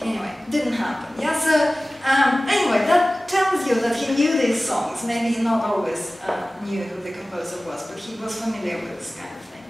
Anyway, didn't happen. Yeah, so um, anyway, that tells you that he knew these songs. Maybe he not always uh, knew who the composer was, but he was familiar with this kind of thing.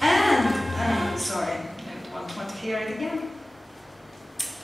And, um, sorry, I don't want to hear it again.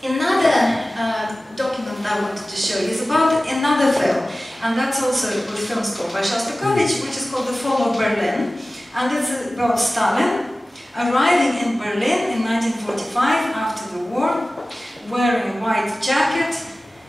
Another uh, document I wanted to show you is about another film, and that's also with film score by Shostakovich, which is called The Fall of Berlin, and it's about Stalin Arriving in Berlin in 1945 after the war, wearing a white jacket,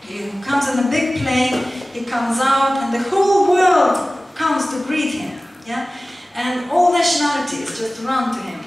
he comes in a big plane, he comes out and the whole world comes to greet him. Yeah? And all nationalities just run to him.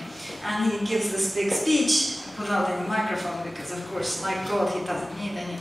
And he gives this big speech without any microphone because of course, like God, he doesn't need any.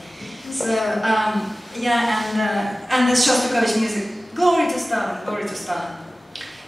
So, um, yeah, and, uh, and the Shostakovich music, glory to Stalin, glory to Stalin,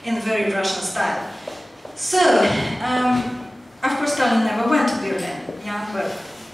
in very Russian style. So, um, of course, Stalin never went to Berlin, yeah, but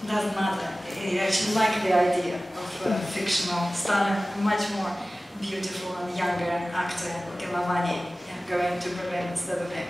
doesn't matter. He actually liked the idea of uh, fictional Stalin, much more beautiful and younger actor, Gelovani, yeah, going to Berlin instead of him.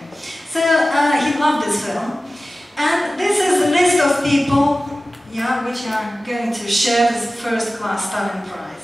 So uh, he loved this film. And this is a list of people, yeah, which are going to share this first-class Stalin Prize.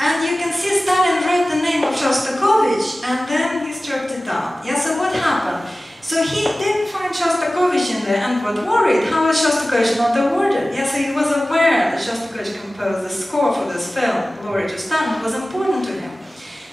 And you can see Stalin wrote the name of Shostakovich and then he struck it down. Yeah, so what happened? So he didn't find Shostakovich in there and got worried. How was Shostakovich not awarded? Yeah, so he was aware that Shostakovich composed the score for this film, Glory to Stalin, was important to him.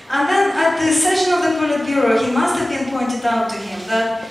And then at the session of the Politburo, he must have been pointed out to him that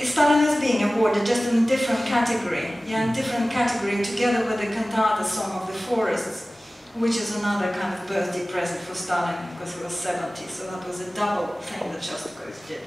Stalin is being awarded just in a different category, yeah, in a different category together with the cantata song of the forests which is another kind of birthday present for Stalin because he was 70, so that was a double thing that Shostakovich did.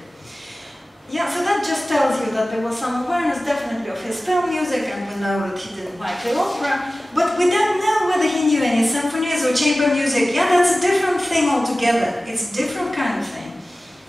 Yeah, so that just tells you that there was some awareness definitely of his film music, and we know that he didn't like the opera, but we don't know whether he knew any symphonies or chamber music. Yeah, that's a different thing altogether. It's a different kind of thing.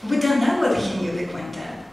We don't know whether he knew the quintet.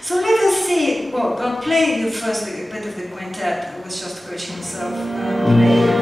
So let us see, well, I'll play you first a bit of the quintet with Shostakovich himself. Uh,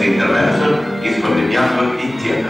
сайта интернета «Исправлен Яхман Пинтета».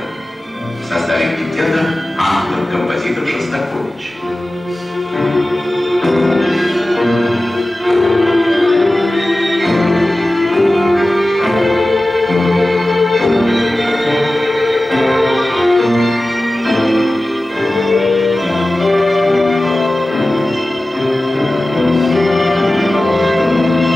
В составе Пинтета автор-композитор Шостакович.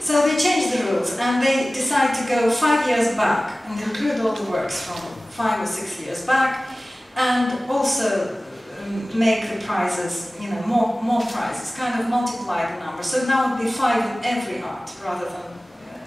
So they changed the rules and they decide to go five years back and include all the works from five or six years back and also um, make the prizes, you know, more, more prizes, kind of multiply the number. So now it would be five in every art rather than uh,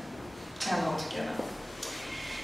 ten altogether.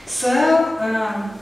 So, um,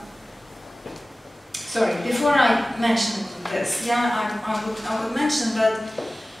sorry, before I mention this, yeah, I, I, would, I would mention that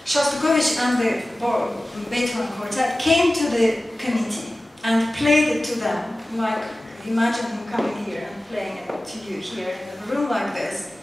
Shostakovich and the Beethoven Quartet came to the committee and played it to them, like imagine him coming here and playing it to you here in a room like this.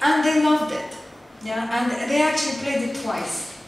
And they loved it. Yeah, and they actually played it twice,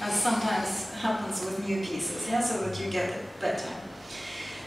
as sometimes happens with new pieces, yeah, so that you get it better.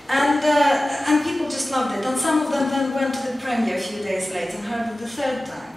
And, uh, and people just loved it, and some of them then went to the premiere a few days later and heard it the third time.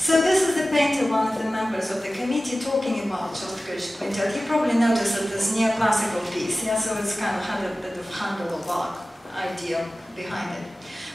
So this is the painter, one of the members of the committee, talking about Shostakovich Quintet. You probably noticed that this neoclassical piece, yeah, so it's kind of had a bit of Handel or Bach idea behind it.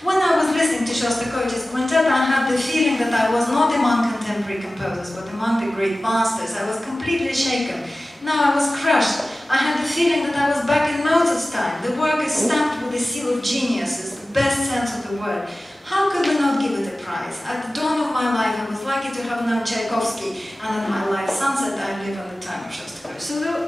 When I was listening to Shostakovich's quintet, I had the feeling that I was not among contemporary composers, but among the great masters. I was completely shaken. Now I was crushed. I had the feeling that I was back in Mozart's time. The work is stamped with the seal of genius, is the best sense of the word. How could we not give it a prize? At the dawn of my life, I was lucky to have known Tchaikovsky, and in my life sunset, I live on the time of Shostakovich. So they were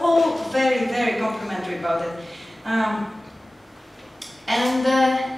all very, very complimentary about it. Um, and uh,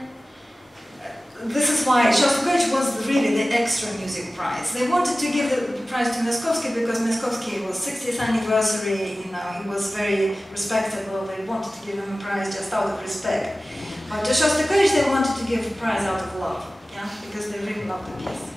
this is why Shostakovich was really the extra music prize. They wanted to give the prize to Myaskovsky because Myaskovsky was 60th anniversary, you know, he was very respectable. They wanted to give him a prize just out of respect. But to Shostakovich they wanted to give a prize out of love, yeah, because they really loved the piece.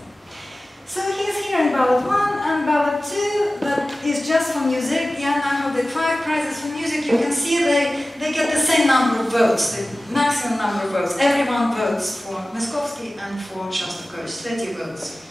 So he's here in ballot one and ballot two, that is just for music. Yeah, now the five prizes for music. You can see they, they get the same number of votes, the maximum number of votes. Everyone votes for Myaskovsky and for Shostakovich, 30 votes.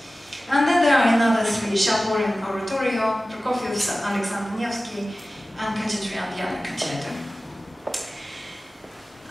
And then there are another three, Shaporin Oratorio, Prokofiev, Alexander Nevsky, and Khachaturian Piano Concerto.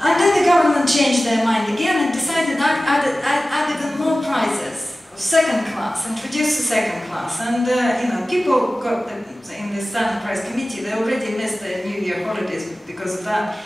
And then the government changed their mind again and decided to add, add, even more prizes second class, introduce the second class. And, uh, you know, people got the, in the Stalin Prize Committee, they already missed the New Year holidays because of that.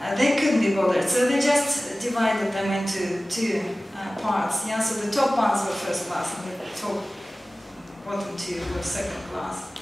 Uh, they couldn't be bothered, so they just divided them into two uh, parts. Yeah, so the top ones were first class and the top bottom two were second class.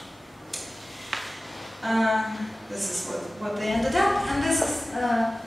Uh, this is what, what they ended up, and this is, uh,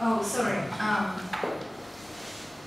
oh, sorry, um,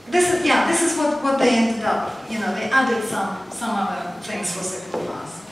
this is, yeah, this is what, what they ended up, you know, they added some, some other things for second class.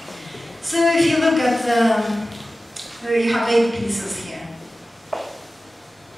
So if you look at, um, you have eight pieces here.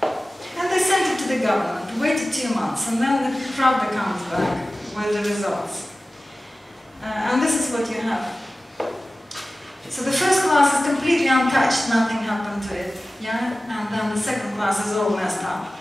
And they sent it to the government, waited two months, and then the Pravda comes back with the results. Uh, and this is what you have. So the first class is completely untouched, nothing happened to it, yeah? And then the second class is all messed up.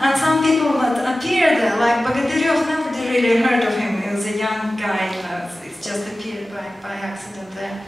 And some people that appeared there, like Bogatyrev, nobody really heard of him. He was a young guy, it's just appeared by, by accident there.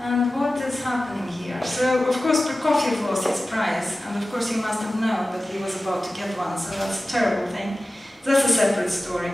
And what is happening here? So, of course, Prokofiev lost his prize, and of course, he must have known that he was about to get one, so that's a terrible thing. That's a separate story.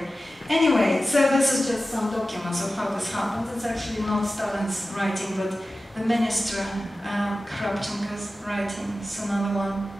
Anyway, so this is just some documents of how this happened. It's actually not Stalin's writing, but the minister, uh, Khrapchenko's writing. It's another one.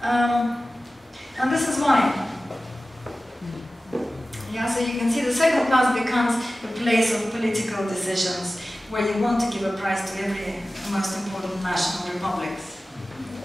Um, and this is why. Yeah, so you can see the second class becomes a place of political decisions where you want to give a prize to every most important national republics.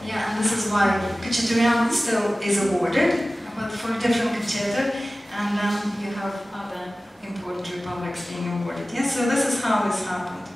Yeah, and this is why Khachaturian still is awarded, but for a different concerto, and then you have other important republics being awarded. Yeah, so this is how this happened.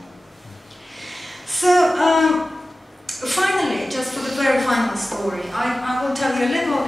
So, um, finally, just for the very final story, I, I will tell you a little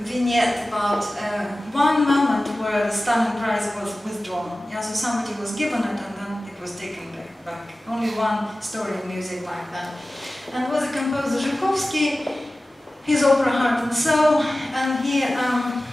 vignette about uh, one moment where the Stalin Prize was withdrawn. Yeah, so somebody was given it and then it was taken back. Only one story in music like that. And was a composer Zhukovsky, his opera Heart and Soul, and he um,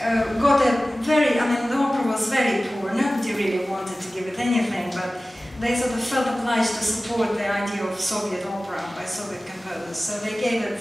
uh, got a very, I mean, the opera was very poor. Nobody really wanted to give it anything, but they sort of felt obliged to support the idea of Soviet opera by Soviet composers. So they gave it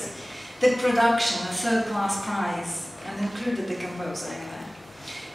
the production a third-class prize and included the composer in it.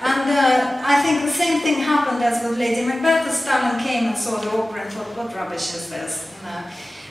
And uh, I think the same thing happened as with Lady Macbeth. Stalin came and saw the opera and thought, what rubbish is this? You know?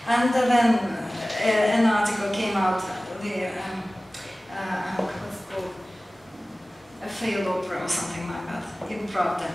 And then uh, an article came out, the, um, uh, a failed opera or something like that, in Pravda.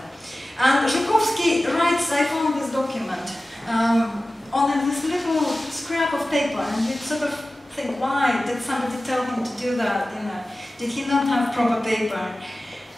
And Zhukovsky writes, I found this document um, on this little scrap of paper, and you sort of think, why did somebody tell him to do that? You know, did he not have proper paper?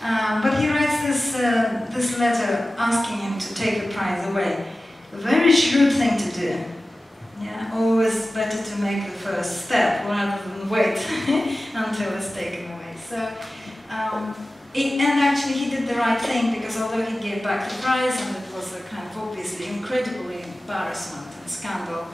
Um, but he writes this, uh, this letter asking him to take the prize away. A very shrewd thing to do. Yeah, always better to make the first step rather than wait until it's taken away. So, um, it, and actually he did the right thing because although he gave back the prize and it was a kind of obviously incredibly embarrassment and scandal,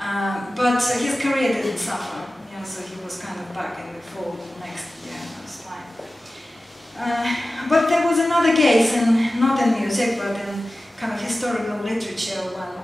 um, but his career didn't suffer. Yeah, so he was kind of back in the fall next year. That's fine. Uh, but there was another case, in, not in music, but in kind of historical literature, when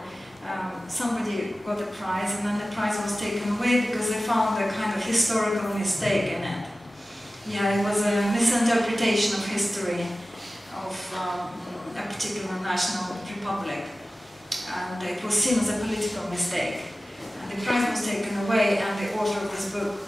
um, somebody got a prize and then the prize was taken away because they found a kind of historical mistake in it. Yeah, it was a misinterpretation of history of um, a particular national republic. And it was seen as a political mistake. And the prize was taken away and the author of this book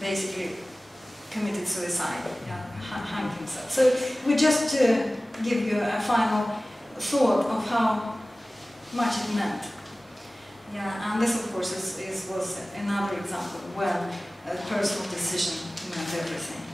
basically committed suicide, yeah, hanged himself. So we just to give you a final thought of how much it meant. Yeah, and this of course is, is, was another example where a personal decision meant everything.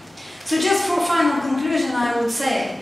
So just for final conclusion, I would say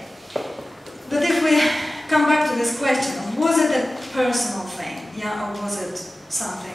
that if we come back to this question, was it a personal thing, yeah, or was it something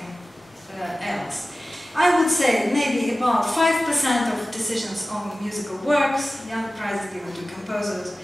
uh, else? I would say maybe about 5% of decisions on musical works, yeah, the prizes given to composers,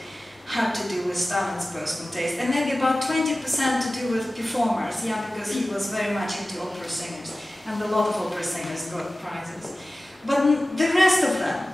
had to do with Stalin's personal taste, and maybe about 20% to do with performers, yeah, because he was very much into opera singers, and a lot of opera singers got prizes. But the rest of them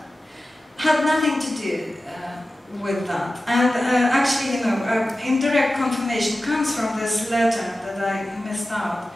had nothing to do uh, with that. And uh, actually, you know, uh, indirect confirmation comes from this letter that I missed out,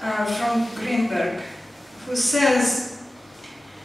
uh, from Grinberg, who says,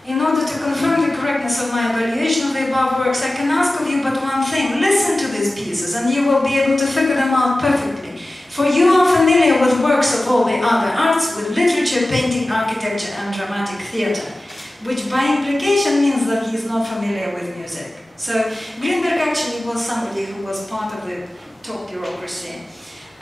in order to confirm the correctness of my evaluation of the above works, I can ask of you but one thing. Listen to these pieces and you will be able to figure them out perfectly. For you are familiar with works of all the other arts, with literature, painting, architecture and dramatic theatre, which by implication means that he is not familiar with music. So Grinberg actually was somebody who was part of the top bureaucracy.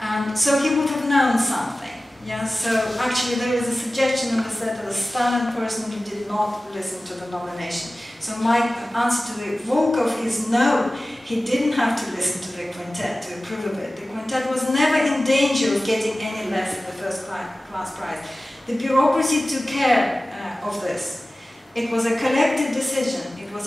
And so he would have known something. Yeah, so actually there is a suggestion in the set that a Stalin person who did not listen to the nomination. So my answer to the Volkov is no, he didn't have to listen to the quintet to approve of it. The quintet was never in danger of getting any less than the first class prize. The bureaucracy took care uh, of this. It was a collective decision. It was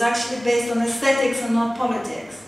actually based on aesthetics and not politics.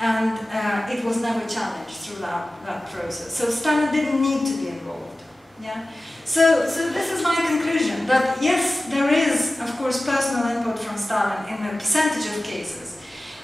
And uh, it was never challenged throughout that process. So Stalin didn't need to be involved. Yeah. So, so this is my conclusion, that yes, there is, of course, personal input from Stalin in a percentage of cases.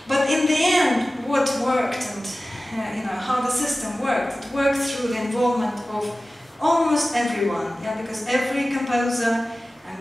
But in the end, what worked and uh, you know, how the system worked, it worked through the involvement of Almost everyone, yeah, because every composer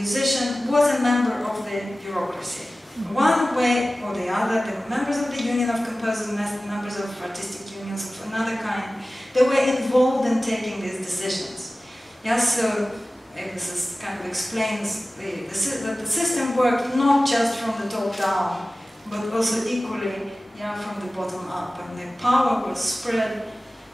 musician was a member of the bureaucracy. One way or the other, they were members of the Union of Composers, members of artistic unions of another kind. They were involved in taking these decisions. Yeah, so this is kind of explains the, that the system worked not just from the top down, but also equally yeah, from the bottom up, and the power was spread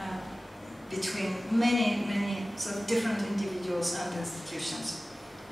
uh, between many, many sort of different individuals and institutions.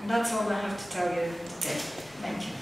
And that's all I have to tell you today. Thank you.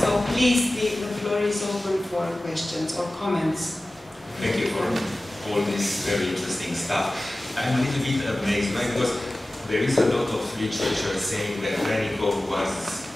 So please, the, the floor is open for questions or comments. Thank you for all this very interesting stuff. I'm a little bit amazed right? because there is a lot of literature saying that Khrennikov was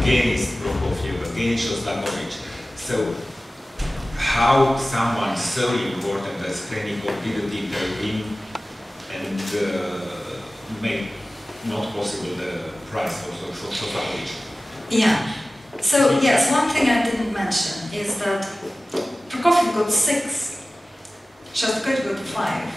against Prokofiev, against Shostakovich. So how someone so important as Khrennikov didn't intervene and uh, make not possible the price of Shostakovich? Yeah. So yes, one thing I didn't mention is that Prokofiev got six, Shostakovich got five.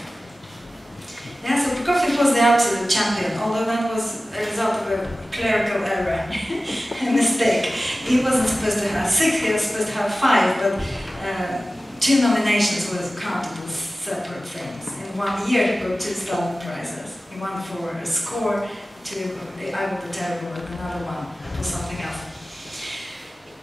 Yeah, so Prokofiev was the absolute champion, although that was a result of a clerical error, a mistake. He wasn't supposed to have six, he was supposed to have five, but uh, two nominations was counted as separate things. In one year, he got two Stalin prizes. One for a score to the Ivan the Terrible, and another one for something else.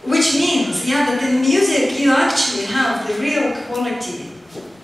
Which means, yeah, that in music you actually have the real quality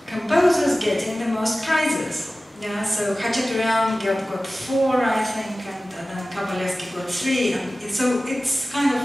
composers getting the most prizes. Yeah, so Khachaturian got, got four, I think, and, and then Kabalevsky got three. And so it's kind of,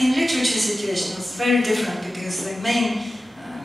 in literature situation, it's very different because the main, uh,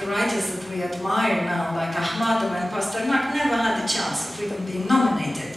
the writers that we admire now, like Akhmatov and Pasternak, never had a chance of even being nominated.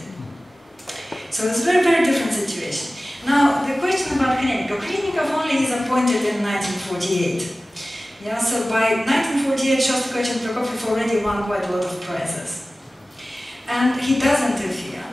So it's a very, very different situation. Now, the question about Khrennikov. Khrennikov only is appointed in 1948. Yeah, so by 1948, Shostakovich and Prokofiev already won quite a lot of prizes. And he does interfere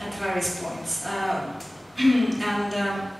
at various points. Uh, and um,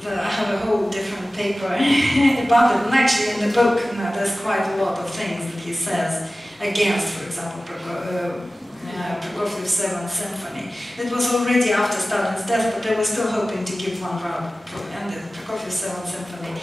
the, I have a whole different paper about it. And actually in the book, know, there's quite a lot of things that he says against, for example, uh, uh, Prokofiev's Seventh Symphony. It was already after Stalin's death, but they were still hoping to give one round. And the Prokofiev's Seventh Symphony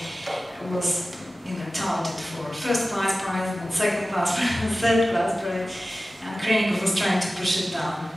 was, you know, touted for first class prize and second class prize and third class prize. And Khrennikov was trying to push it down.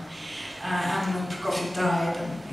Uh, and Prokofiev died, and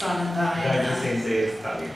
you know, Stalin died. Died the same day as Stalin.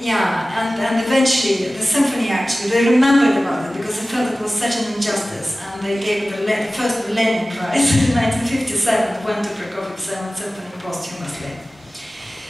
Yeah, and, and eventually the symphony actually, they remembered about it because they felt it was such an injustice and they gave the, the first Lenin Prize in 1957 went to Prokofiev's Seventh Symphony posthumously.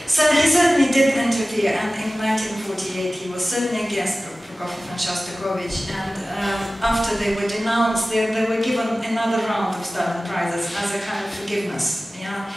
So he certainly did interfere and in 1948 he was certainly against Prokofiev and Shostakovich and um, after they were denounced they, they were given another round of Stalin Prizes as a kind of forgiveness. Yeah?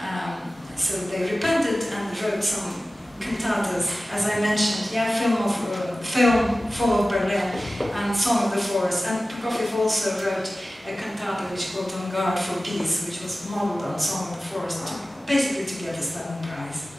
Um, so they repented and wrote some cantatas, as I mentioned, yeah, film of uh, film of Berlin and Song of the Forest. And Prokofiev also wrote a cantata which called On Guard for Peace, which was modeled on Song of the Forest, basically to get the Stalin Prize.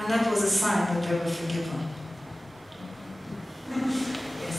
And that was a sign that they were forgiven. Yes.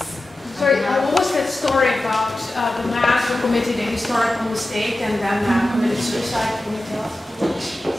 Sorry, what was that story about uh, the man who committed a historical mistake and then uh, committed suicide? Can you tell us?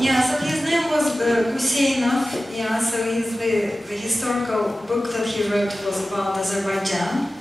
Yeah, so his name was uh. Yeah, so he's the, the historical book that he wrote was about Azerbaijan.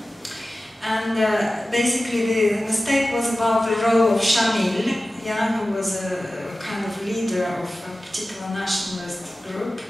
And uh, basically the mistake was about the role of Shamil, yeah, who was a, a kind of leader of a particular nationalist group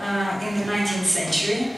uh, in the 19th century.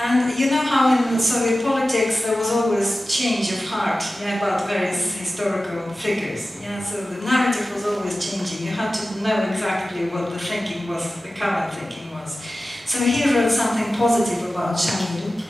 And you know how in Soviet politics there was always change of heart yeah, about various historical figures. Yeah, so the narrative was always changing. You had to know exactly what the thinking was, the current thinking was. So he wrote something positive about Shamil,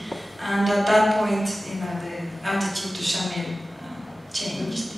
and at that point, you know, the attitude to Shamil uh, changed,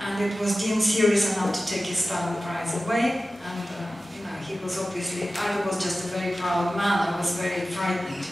and it was deemed serious enough to take his Stalin Prize away. And uh, you know, he was obviously either was just a very proud man I was very frightened.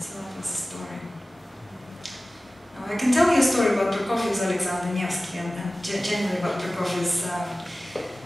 So that was the story. Now, I can tell you a story about Prokofiev's Alexander Nevsky and, and generally about Prokofiev's uh,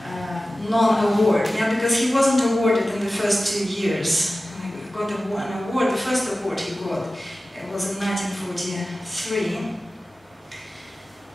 uh, non-award, yeah, because he wasn't awarded in the first two years. He got an award, the first award he got it was in 1943,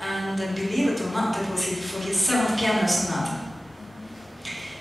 and believe it or not, it was for his seventh piano sonata.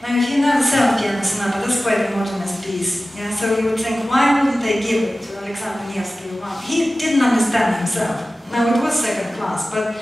Now, if you know the seventh piano sonata, that's quite a modernist piece. Yeah, so you would think, why wouldn't they give it to Alexander Nevsky? Well, he didn't understand himself. Now, it was second class, but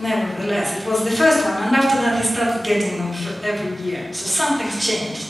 nevertheless, it was the first one, and after that, he started getting for every year. So something's changed.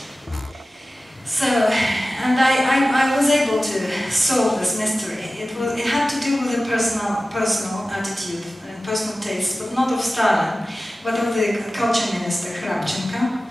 So, and I, I, I was able to solve this mystery. It was, it had to do with a personal, personal attitude and personal taste, but not of Stalin, but of the culture minister Khrapchenko,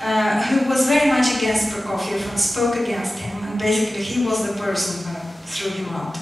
uh, who was very much against Prokofiev and spoke against him, and basically he was the person threw him out.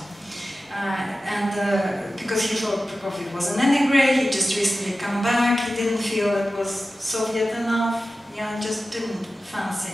Uh, and uh, because he thought Prokofiev was an emigre, he just recently come back, he didn't feel it was Soviet enough, yeah, just didn't fancy.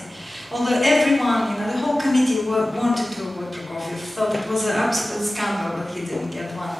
Although everyone, you know, the whole committee wanted to award Prokofiev, thought it was an absolute scandal that he didn't get one.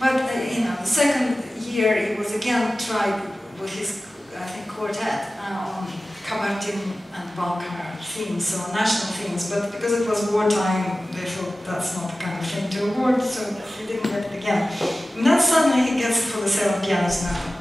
But, uh, you know, the second year he was again tried with his, I think, quartet uh, on Kabardin and Balkar themes, so national themes, but because it was wartime, they thought that's not the kind of thing to award, so he didn't get it again. And then suddenly he gets it for the seven pianos now.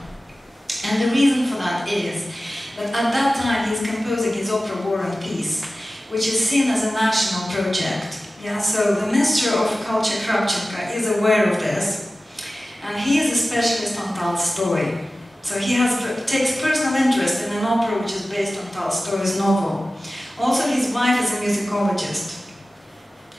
And the reason for that is that at that time he's composing his opera War and Peace, which is seen as a national project. Yeah, so the Minister of Culture Khrapchenko is aware of this, and he is a specialist on Tolstoy. So he has, takes personal interest in an opera which is based on Tolstoy's novel. Also, his wife is a musicologist,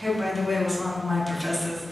who, by the way, was one of my professors.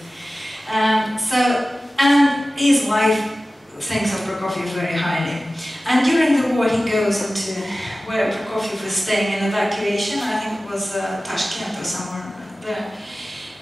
Um, so, and his wife thinks of Prokofiev very highly. And during the war, he goes into where Prokofiev was staying in evacuation. I think it was uh, Tashkent or somewhere there.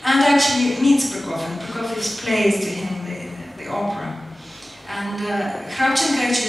And actually meets Prokofiev. Prokofiev plays to him the, the opera. And uh,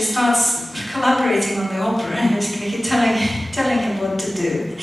starts collaborating on the opera and telling, telling him what to do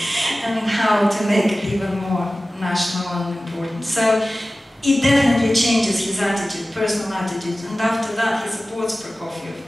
and how to make it even more national and important. So it definitely changes his attitude, personal attitude, and after that he supports Prokofiev.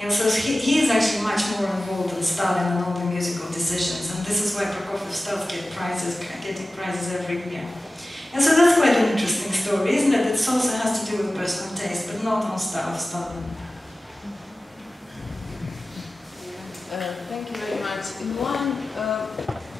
And so he, he is actually much more involved in Stalin and all the musical decisions, and this is why Prokofiev starts get prizes, getting prizes every year. And so that's quite an interesting story, isn't it? It also has to do with personal taste, but not on of Stalin. Uh, thank you very much. In one, uh,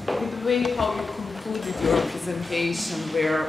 the way how you concluded your presentation, where,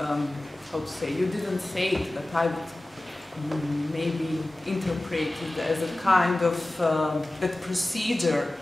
um, how to say, you didn't say it, but I would maybe interpret it as a kind of, uh, that procedure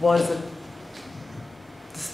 was a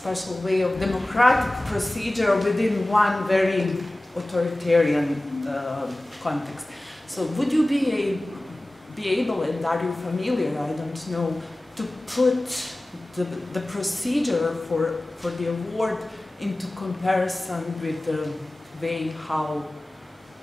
special way of democratic procedure within one very authoritarian uh, context. So would you be a be able, and are you familiar, I don't know, to put the, the procedure for, for the award into comparison with the way how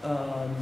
um,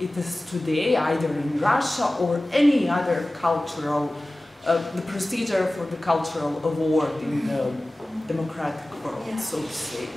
it is today, either in Russia or any other cultural, uh, the procedure for the cultural award in the democratic world, Yeah. so to say.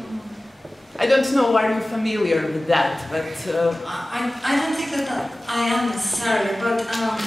I don't know, are you familiar with that, but uh, I, I don't think that, that I am necessarily, but um,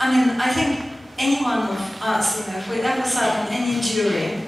I mean, I think any one of us, you know, if we ever sat on any jury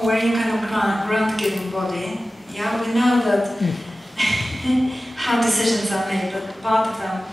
or any kind of grant, grant-giving body, yeah, we know that how decisions are made, but part of them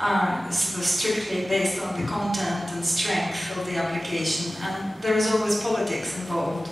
are strictly based on the content and strength of the application, and there is always politics involved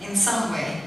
in some way.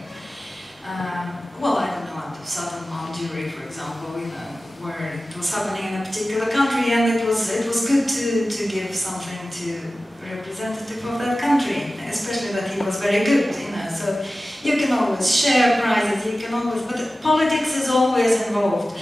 Um, well, I don't know, at the Southern jury, for example, you know, where it was happening in a particular country, and it was it was good to, to give something to representative of that country, especially that he was very good, you know. So you can always share prizes, you can always, but politics is always involved.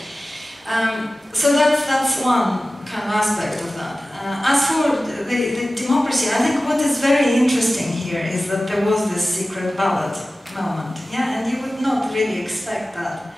Um, so that's that's one kind of aspect of that. Uh, as for the, the democracy, I think what is very interesting here is that there was this secret ballot moment, yeah, and you would not really expect that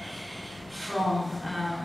from um,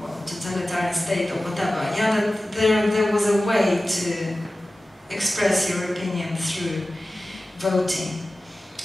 well, totalitarian state or whatever. Yeah, that there there was a way to express your opinion through voting.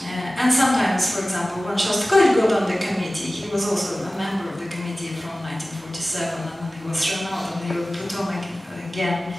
Uh, and sometimes, for example, when Shostakovich got on the committee, he was also a member of the committee from 1947, and then he was thrown out of the Potomac again.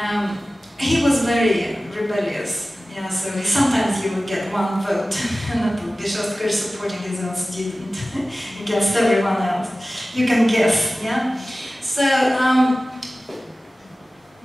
Um, he was very rebellious. Yeah, so he, sometimes he would get one vote, and that would be Shostakar supporting his own student against everyone else. You can guess, yeah? So, um,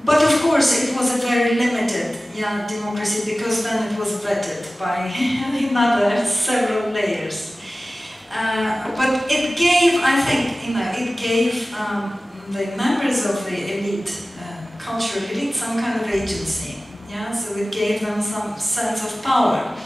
but of course, it was a very limited yeah, democracy because then it was vetted by another several layers. Uh, but it gave, I think, you know, it gave um, the members of the elite, uh, cultural elite, some kind of agency. Yeah, so it gave them some sense of power,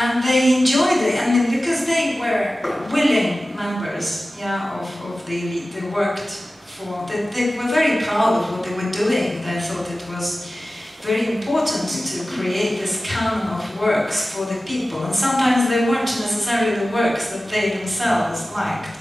and they enjoyed it. I mean, because they were willing members, yeah, of, of the elite. They worked for. They, they were very proud of what they were doing. They thought it was very important to create this canon of works for the people. And sometimes they weren't necessarily the works that they themselves liked.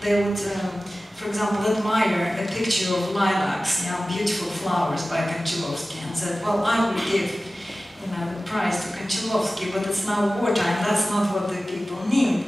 They would, um, for example, admire a picture of lilacs, you know, beautiful flowers by Konchalovsky, and said, well, I will give you know, the prize to Konchalovsky, but it's now wartime, that's not what the people need.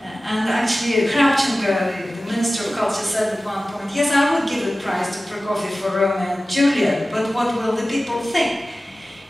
Uh, and actually, Khrapchenko, the Minister of Culture, said at one point, yes, I would give the prize to Prokofiev for Romeo and Juliet, but what will the people think?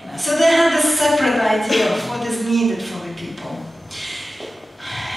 You know, so they had a separate idea of what is needed for.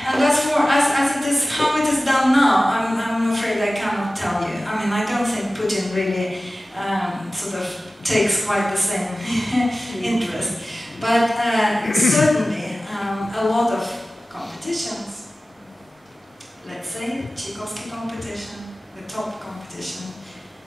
And as for as, as it is how it is done now, I'm, I'm afraid I cannot tell you. I mean, I don't think Putin really um, sort of takes quite the same interest. But uh, certainly um, a lot of competitions, let's say Tchaikovsky competition, the top competition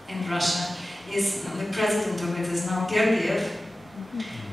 in Russia, is the president of it is now Gergiev,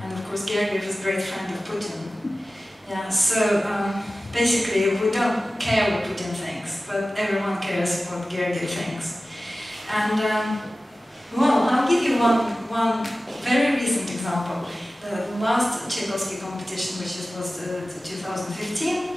and of course Gergiev is a great friend of Putin. Yeah, so um, basically we don't care what Putin thinks, but everyone cares what Gergiev thinks. And um, well, I'll give you one, one very recent example. The last Tchaikovsky competition, which was uh, 2015,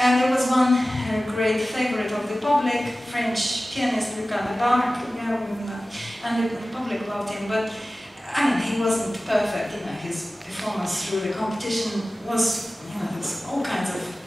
and there was one uh, great favorite of the public, French pianist Lucas Debargue, yeah, and the public loved him, but I mean, he wasn't perfect, you know, his performance through the competition was, you know, there was all kinds of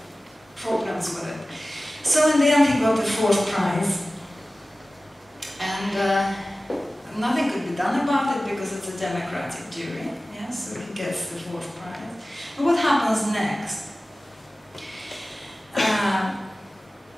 problems with it. So in the end he got the fourth prize, and uh, nothing could be done about it because it's a democratic jury, yeah, so he gets the fourth prize. And what happens next? Uh,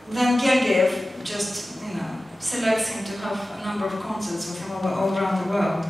then Gergiev just, you know, selects him to have a number of concerts with him all around the world.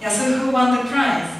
Yeah, so who won the prize?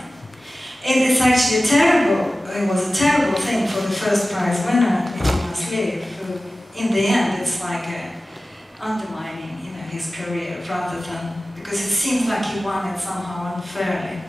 It is actually terrible, it was a terrible thing for the first prize winner, Masleev, who in the end it's like a undermining, you know, his career rather than, because it seems like he won it somehow unfairly.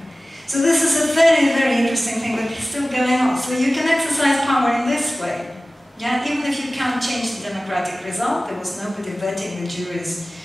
So this is a very, very interesting thing that is still going on. So you can exercise power in this way. Yeah, even if you can't change the democratic result, there was nobody vetting the jury's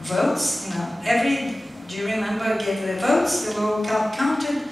votes. You know, every jury member gave their votes, they were all counted.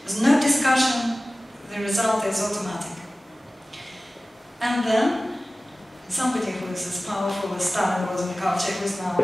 There's no discussion. The result is automatic. And then somebody who is as powerful as Stalin was in culture, who is now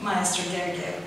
Maestro Gergiev,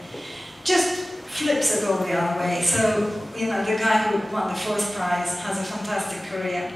just flips it all the other way. So, you know, the guy who won the first prize has a fantastic career,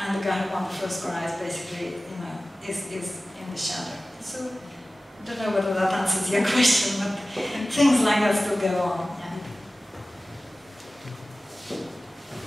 and the guy who won the first prize basically, you know, is, is in the shadow. So, I don't know whether that answers your question, but things like that still go on. Yeah.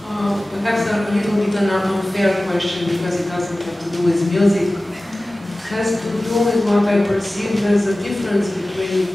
Uh, perhaps a little bit an unfair question because it doesn't have to do with music. It has to do with what I perceive as a difference between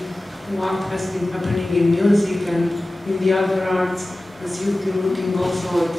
what has been happening in music and in the other arts, as you've been looking also at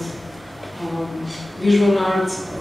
um, visual arts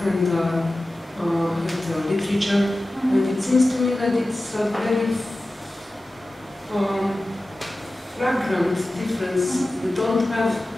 and uh, uh, at literature. And it seems to me that it's a very um, flagrant difference. We don't have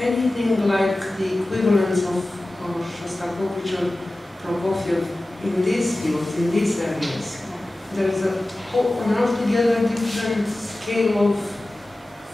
anything like the equivalence of uh, Shostakovich or Prokofiev in these fields, in these areas. There is a whole, an altogether different scale of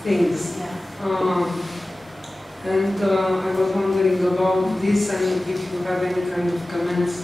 things. Um, and uh, I was wondering about this and if you have any kind of comments.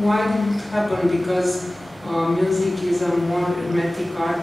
Why did it happen? Because uh, music is a more hermetic art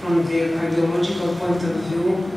from the ideological point of view,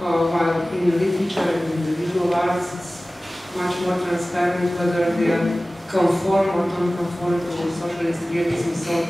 uh, while in literature and in the visual arts it's much more transparent whether they are conform or don't conform to socialist realism. So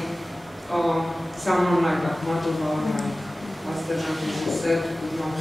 uh, someone like Akhmatova or like Pasternak, said, would not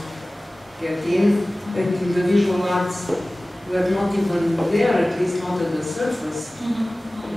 get in, and in the visual arts were not even there, at least not at the surface.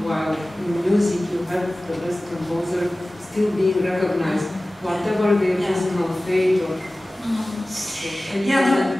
While in music you have the best composer still being recognized, whatever their Yeah. personal fate or Yeah.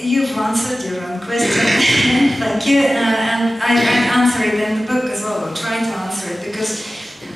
You've answered your own question. Thank you. Uh, and I, I answer it in the book as well, or try to answer it, because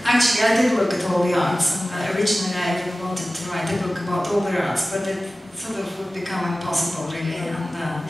actually I did look at all the arts, and originally I even wanted to write a book about all the arts, but it sort of would become impossible really, and uh,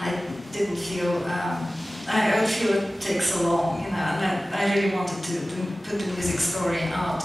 I didn't feel, um, I, I feel it takes so long, you know, and I, I really wanted to, to put the music story out.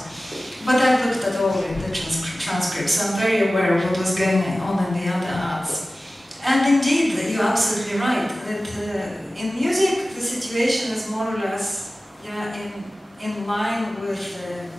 But I looked at all the, trans- transcripts, so I'm very aware of what was going on in the other arts. And indeed, you're absolutely right, that uh, in music the situation is more or less yeah, in, in line with the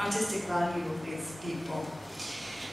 artistic value of these people.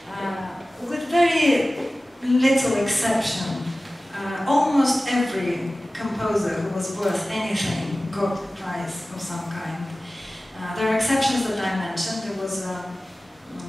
Uh, with very little exception, uh, almost every composer who was worth anything got a prize of some kind. Uh, there are exceptions that I mentioned. There was a,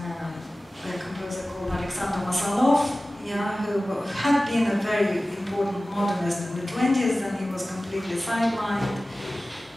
uh, a composer called Alexander Mosolov, yeah, who had been a very important modernist in the 20s, and he was completely sidelined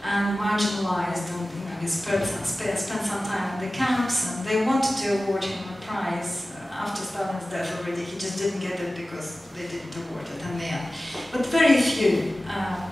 and marginalized, and you know, he spent, spent, some time in the camps, and they wanted to award him a prize after Stalin's death already. He just didn't get it because they didn't award it in the end. But very few. Uh,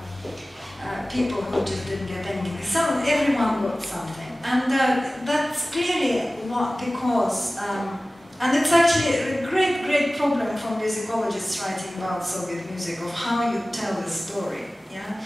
uh, people who just didn't get anything. So everyone got something, and uh, that's clearly what because, um, and it's actually a great, great problem for musicologists writing about Soviet music of how you tell the story. Yeah,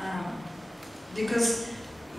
um, because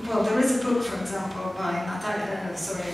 well, there is a book, for example, by Natalia, uh, sorry.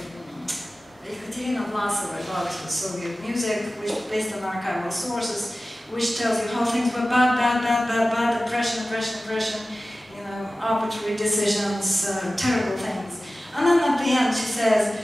Ekaterina Vlasova about Soviet music, which based on archival sources, which tells you how things were bad, bad, bad, bad, bad, oppression, oppression, oppression, you know, arbitrary decisions, uh, terrible things. And then at the end she says,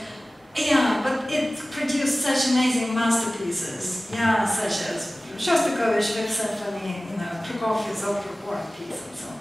yeah, but it produced such amazing masterpieces, yeah, such as Shostakovich, Fifth Symphony, you know, Prokofiev's opera war piece and so on.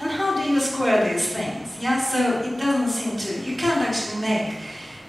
And how do you square these things? Yeah, so it doesn't seem to, you can't actually make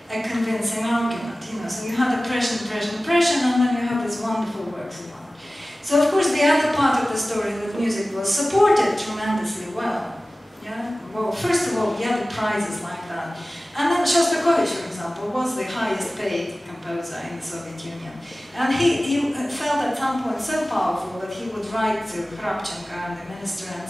a convincing argument, you know, so you had oppression, oppression, oppression, and then you have these wonderful works of art. So of course the other part of the story with music was supported tremendously well. Yeah. Well, first of all, had the prizes like that, and then Shostakovich, for example, was the highest paid composer in the Soviet Union, and he, he felt at some point so powerful that he would write to Khrapchenko, the minister, and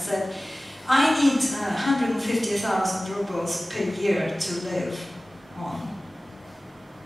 said, "I need uh, 150,000 rubles per year to live on."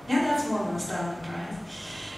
Yeah, that's more than a Stalin Prize,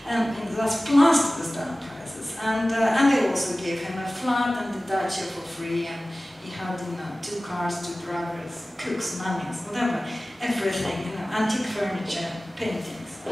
and that's plus the Stalin Prizes. And, uh, and they also gave him a flat and the dacha for free, and he had, you know, two cars, two drivers, cooks, nannies, whatever, everything, you know, antique furniture, paintings.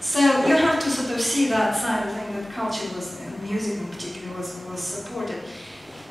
So you have to sort of see that side of thing that culture was, uh, music in particular, was, was supported.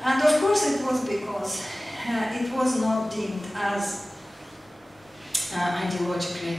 And of course it was because uh, it was not deemed as uh, ideologically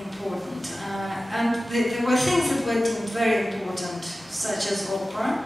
important. Uh, and the, there were things that were deemed very important, such as opera.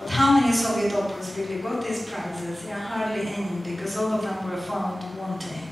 But how many Soviet operas really got these prizes? Yeah, hardly any, because all of them were found wanting.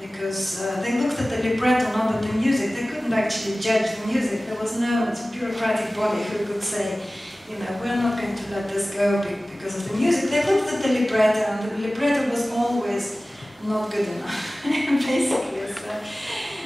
Because uh, they looked at the libretto, not at the music. They couldn't actually judge the music. There was no bureaucratic body who could say, you know, we're not going to let this go because of the music. They looked at the libretto, and the libretto was always not good enough, basically. So,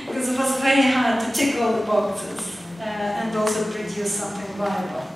because it was very hard to tick all the boxes uh, and also produce something viable.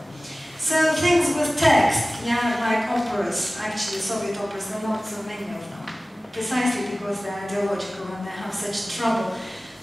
So things with text, yeah, like operas, actually Soviet operas, there are not so many of them, precisely because they're ideological and they have such trouble.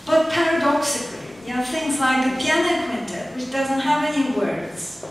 But paradoxically, yeah, things like the piano quintet, which doesn't have any words,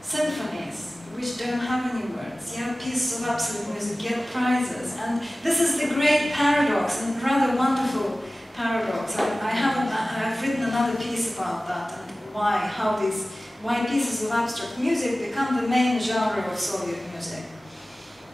symphonies, which don't have any words, yeah, pieces of absolute music get prizes. And this is the great paradox, and rather wonderful paradox. I, I haven't, I've written another piece about that and why, how these, why pieces of abstract music become the main genre of Soviet music.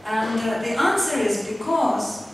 And uh, the answer is because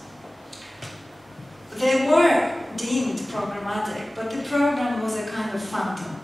they were deemed programmatic, but the program was a kind of phantom.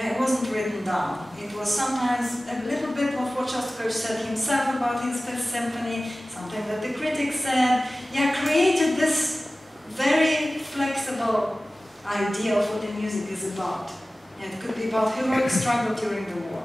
Yeah, it wasn't written down. It was sometimes a little bit of what Shostakovich said himself about his Fifth Symphony, something that the critics said. Yeah, created this very flexible idea of what the music is about. Yeah, it could be about heroic struggle during the war?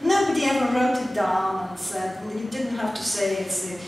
Nobody ever wrote it down and said, you didn't have to say it's a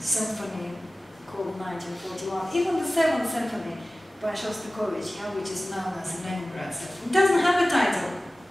symphony called 1941. Even the Seventh Symphony by Shostakovich, yeah, which is known as Leningrad Symphony, doesn't have a title.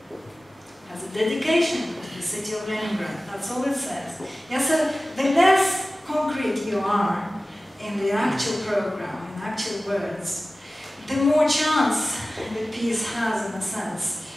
It has a dedication to the city of Leningrad. That's all it says. Yeah, so the less concrete you are in the actual program, in actual words, the more chance the piece has, in a sense,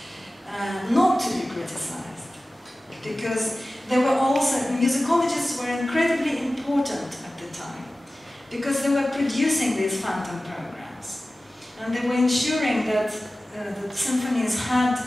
uh, not to be criticized. Because there were also, musicologists were incredibly important at the time, because they were producing these phantom programs. And they were ensuring that uh, the symphonies had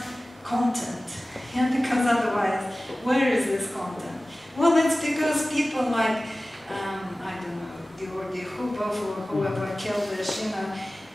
content. Yeah, because otherwise, where is this content? Well, it's because people like, um, I don't know, Georgy Khubov or whoever you know,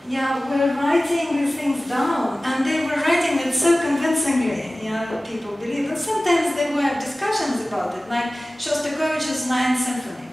yeah, were writing these things down, and they were writing it so convincingly, you know, people believe. And sometimes there were discussions about it, like Shostakovich's Ninth Symphony.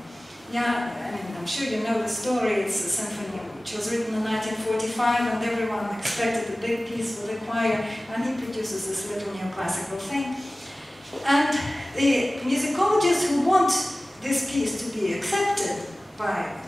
Yeah, I mean, I'm sure you know the story. It's a symphony which was written in 1945, and everyone expected a big piece for the choir, and he produces this little neoclassical thing. And the musicologists who want this piece to be accepted by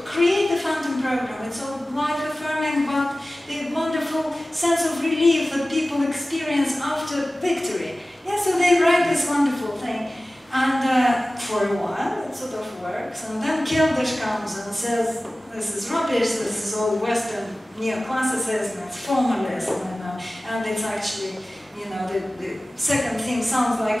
create the phantom program. It's all life affirming but the wonderful sense of relief that people experience after victory. Yeah, so they write this wonderful thing. And uh, for a while, it sort of works. And then Keldysh comes and says, this is rubbish, this is all Western neoclassicism, it's formalism, know, and it's actually, you know, the, the second theme sounds like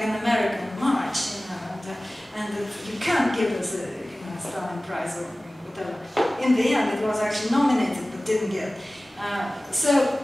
an American march, you know, and, uh, and you can't give us a you know, Stalin Prize or whatever. In the end, it was actually nominated but didn't get. Uh, so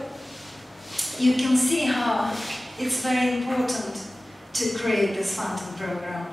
you can see how it's very important to create this phantom program.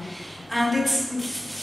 And it's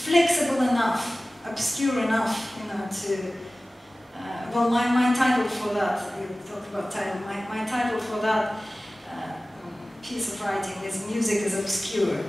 flexible enough, obscure enough, you know, to, uh, well, my, my title for that, you talk about title, my, my title for that uh, piece of writing is Music is Obscure.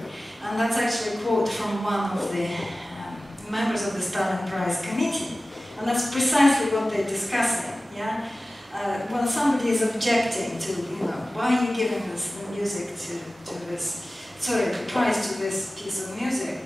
And that's actually a quote from one of the um, members of the Stalin Prize Committee. And that's precisely what they're discussing, yeah? Uh, when somebody is objecting to, you know, why are you giving this music to, to this sorry, prize to this piece of music.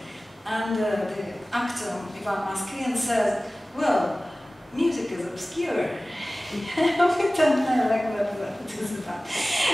And uh, the actor, Ivan Moskvin, says, well, music is obscure. we don't know like what, about.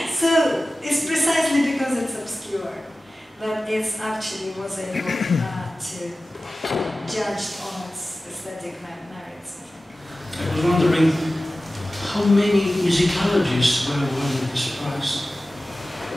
So it's precisely because it's obscure that it actually was able uh, to judge on its aesthetic merits. I was wondering how many musicologists were awarded this prize?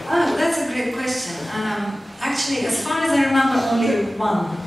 Oh, that's a great question. Um, actually, as far as I remember, only one.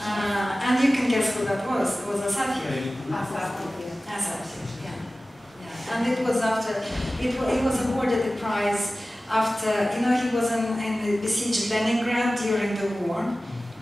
Uh, and you can guess who that was. It was Asafiev. Asafiev, yeah. yeah. And it was after, it, it was awarded the prize after, you know, he was in, in the besieged Leningrad during the war.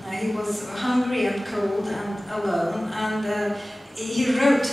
Uh, he was hungry and cold and alone, and uh, he wrote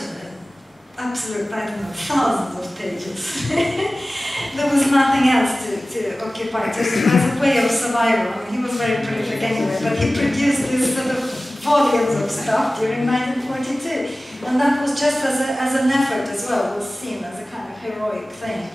absolute, I don't thousands of pages. there was nothing else to, to occupy, just as a way of survival. He was very prolific anyway, but he produced these sort of volumes of stuff during 1942. And that was just as, a, as an effort as well, was seen as a kind of heroic thing,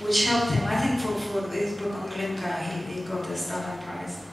which helped him. I think for, for his book on Glinka, he, he got the Stalin Prize.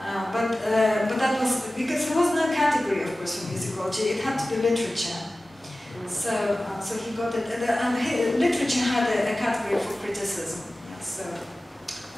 Uh, but, uh, but that was, because there was no category, of course, for musicology, it had to be literature. So, uh, so he got it, and he, literature had a, a, category for criticism. Yeah, so,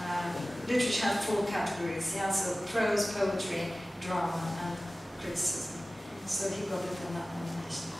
uh, literature had four categories. Yeah, so prose, poetry, drama, and criticism. So he got it in that nomination.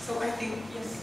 So I think yes.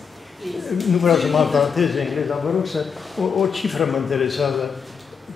Nu vreau să mă adatez engleza, vă rog să, o, o cifră mă interesează.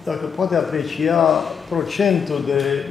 Dacă poate aprecia procentul de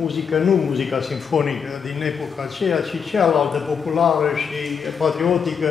muzică, nu muzica simfonică din epoca aceea, ci cealaltă populară și patriotică,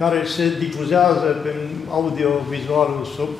care se difuzează pe audiovizualul sub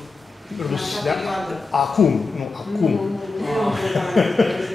rus. De acum, nu, acum.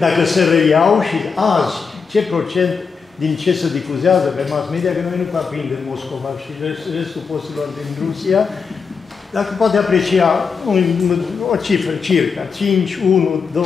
Dacă se reiau și azi, ce procent din ce se difuzează pe mass media, că noi nu aprindem Moscova și restul postilor din Rusia, dacă poate aprecia un, o cifră, circa, 5, 1, 2,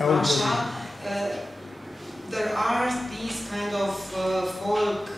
Russia, uh, there are these kind of uh, folk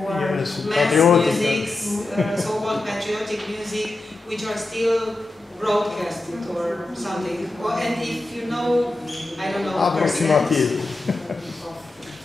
or Yes, mass patriotic. music, uh, so-called patriotic music, which are still broadcasted or something. Or, and if you know, I don't know, Approximativ.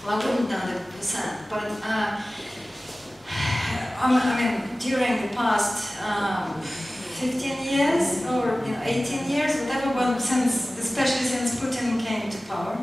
Well, I wouldn't know the percent, but uh, I mean- I mean, during the past um, 15 years or you know, 18 years, whatever, well, since, especially since Putin came to power,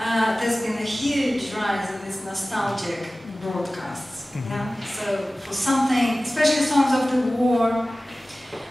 uh, there's been a huge rise in these nostalgic broadcasts. Yeah? So for something, especially songs of the war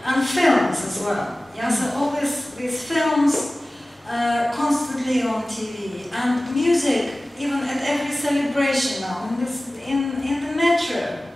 and films as well. Yeah, so all these, these films uh, constantly on TV and music, even at every celebration now, in, this, in, in the metro.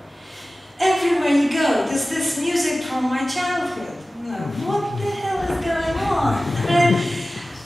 Everywhere you go, there's this music from my childhood. You know, what the hell is going on? Mean,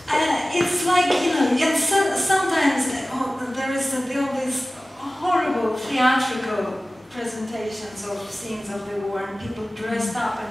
uh, it's like, you know, and so, sometimes uh, there is uh, all these horrible theatrical presentations of scenes of the war and people dressed up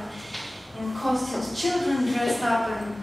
in, in costumes, children dressed up in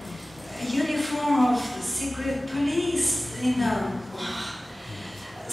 a uniform of the secret police, you know.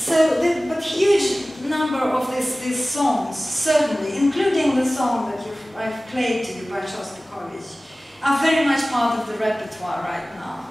So, the, but huge number of these, these songs, certainly, including the song that you've, I've played to you by Shostakovich, are very much part of the repertoire right now.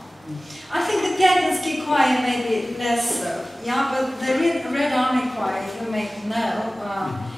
I think the Pyatnitsky choir may be less so, yeah, but the Red, Red Army choir, you may know, um,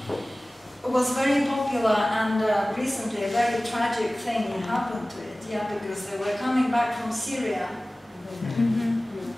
was very popular and uh, recently a very tragic thing happened to it, yeah, because they were coming back from Syria,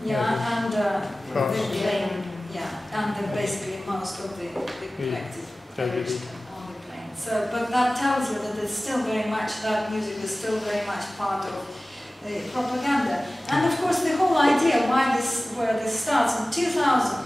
yeah, and uh, they playing, yeah, and basically most of the, the collective perished on the plane. So, but that tells you that it's still very much, that music is still very much part of the propaganda. And of course, the whole idea why this, where this starts in 2000,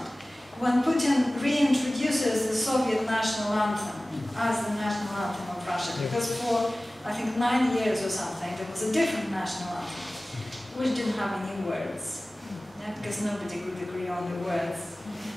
when Putin reintroduces the Soviet national anthem as the national anthem of Russia. Because for, I think, nine years or something, there was a different national anthem, which didn't have any words. Yeah, because nobody could agree on the words.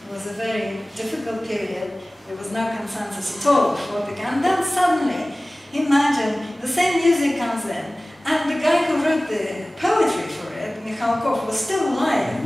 It was a very difficult period. There was no consensus at all for the and then suddenly, imagine the same music comes in, and the guy who wrote the poetry for it, Mikhalkov, was still alive.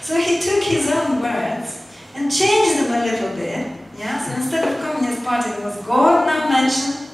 So he took his own words and changed them a little bit. Yeah, so instead of Communist Party, it was God now mentioned.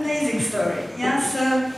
Amazing story. Yeah, so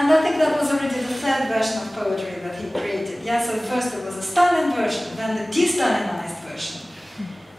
and I think that was already the third version of poetry that he created. Yeah, so first there was a Stalin version, then the de-Stalinized version,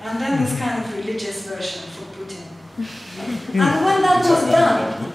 and then this kind of religious version for Putin. Hmm. And when that was done,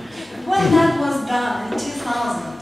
when that was done in 2000,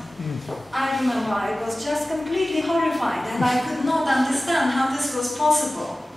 I remember I was just completely horrified and I could not understand how this was possible.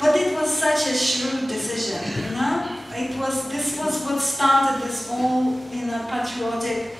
But it was such a shrewd decision, you know? It was, this was what started this whole, you know, patriotic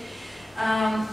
um,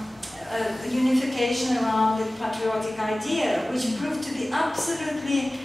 uh, unification around the patriotic idea, which proved to be absolutely,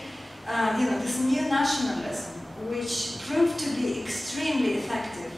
uh, you know, this new nationalism, which proved to be extremely effective.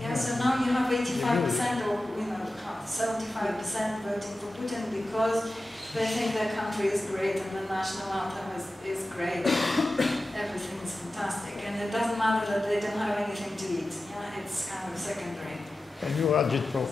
Yeah, so now you have 85% or, you know, 75% voting for Putin because they think their country is great and the national anthem is, is great. Everything is fantastic. And it doesn't matter that they don't have anything to eat. Yeah, it's kind of secondary. And you agitprop.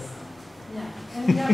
Yeah.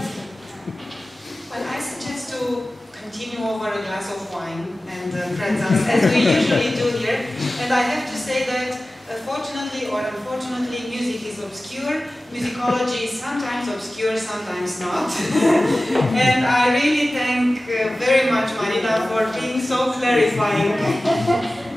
Well, I suggest to continue over a glass of wine and uh, pretzels, as we usually do here. And I have to say that, uh, fortunately or unfortunately, music is obscure. Musicology is sometimes obscure, sometimes not. and I really thank uh, very much Marina for being so clarifying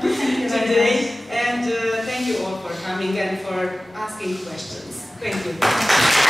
today. And uh, thank you all for coming and for asking questions. Thank you.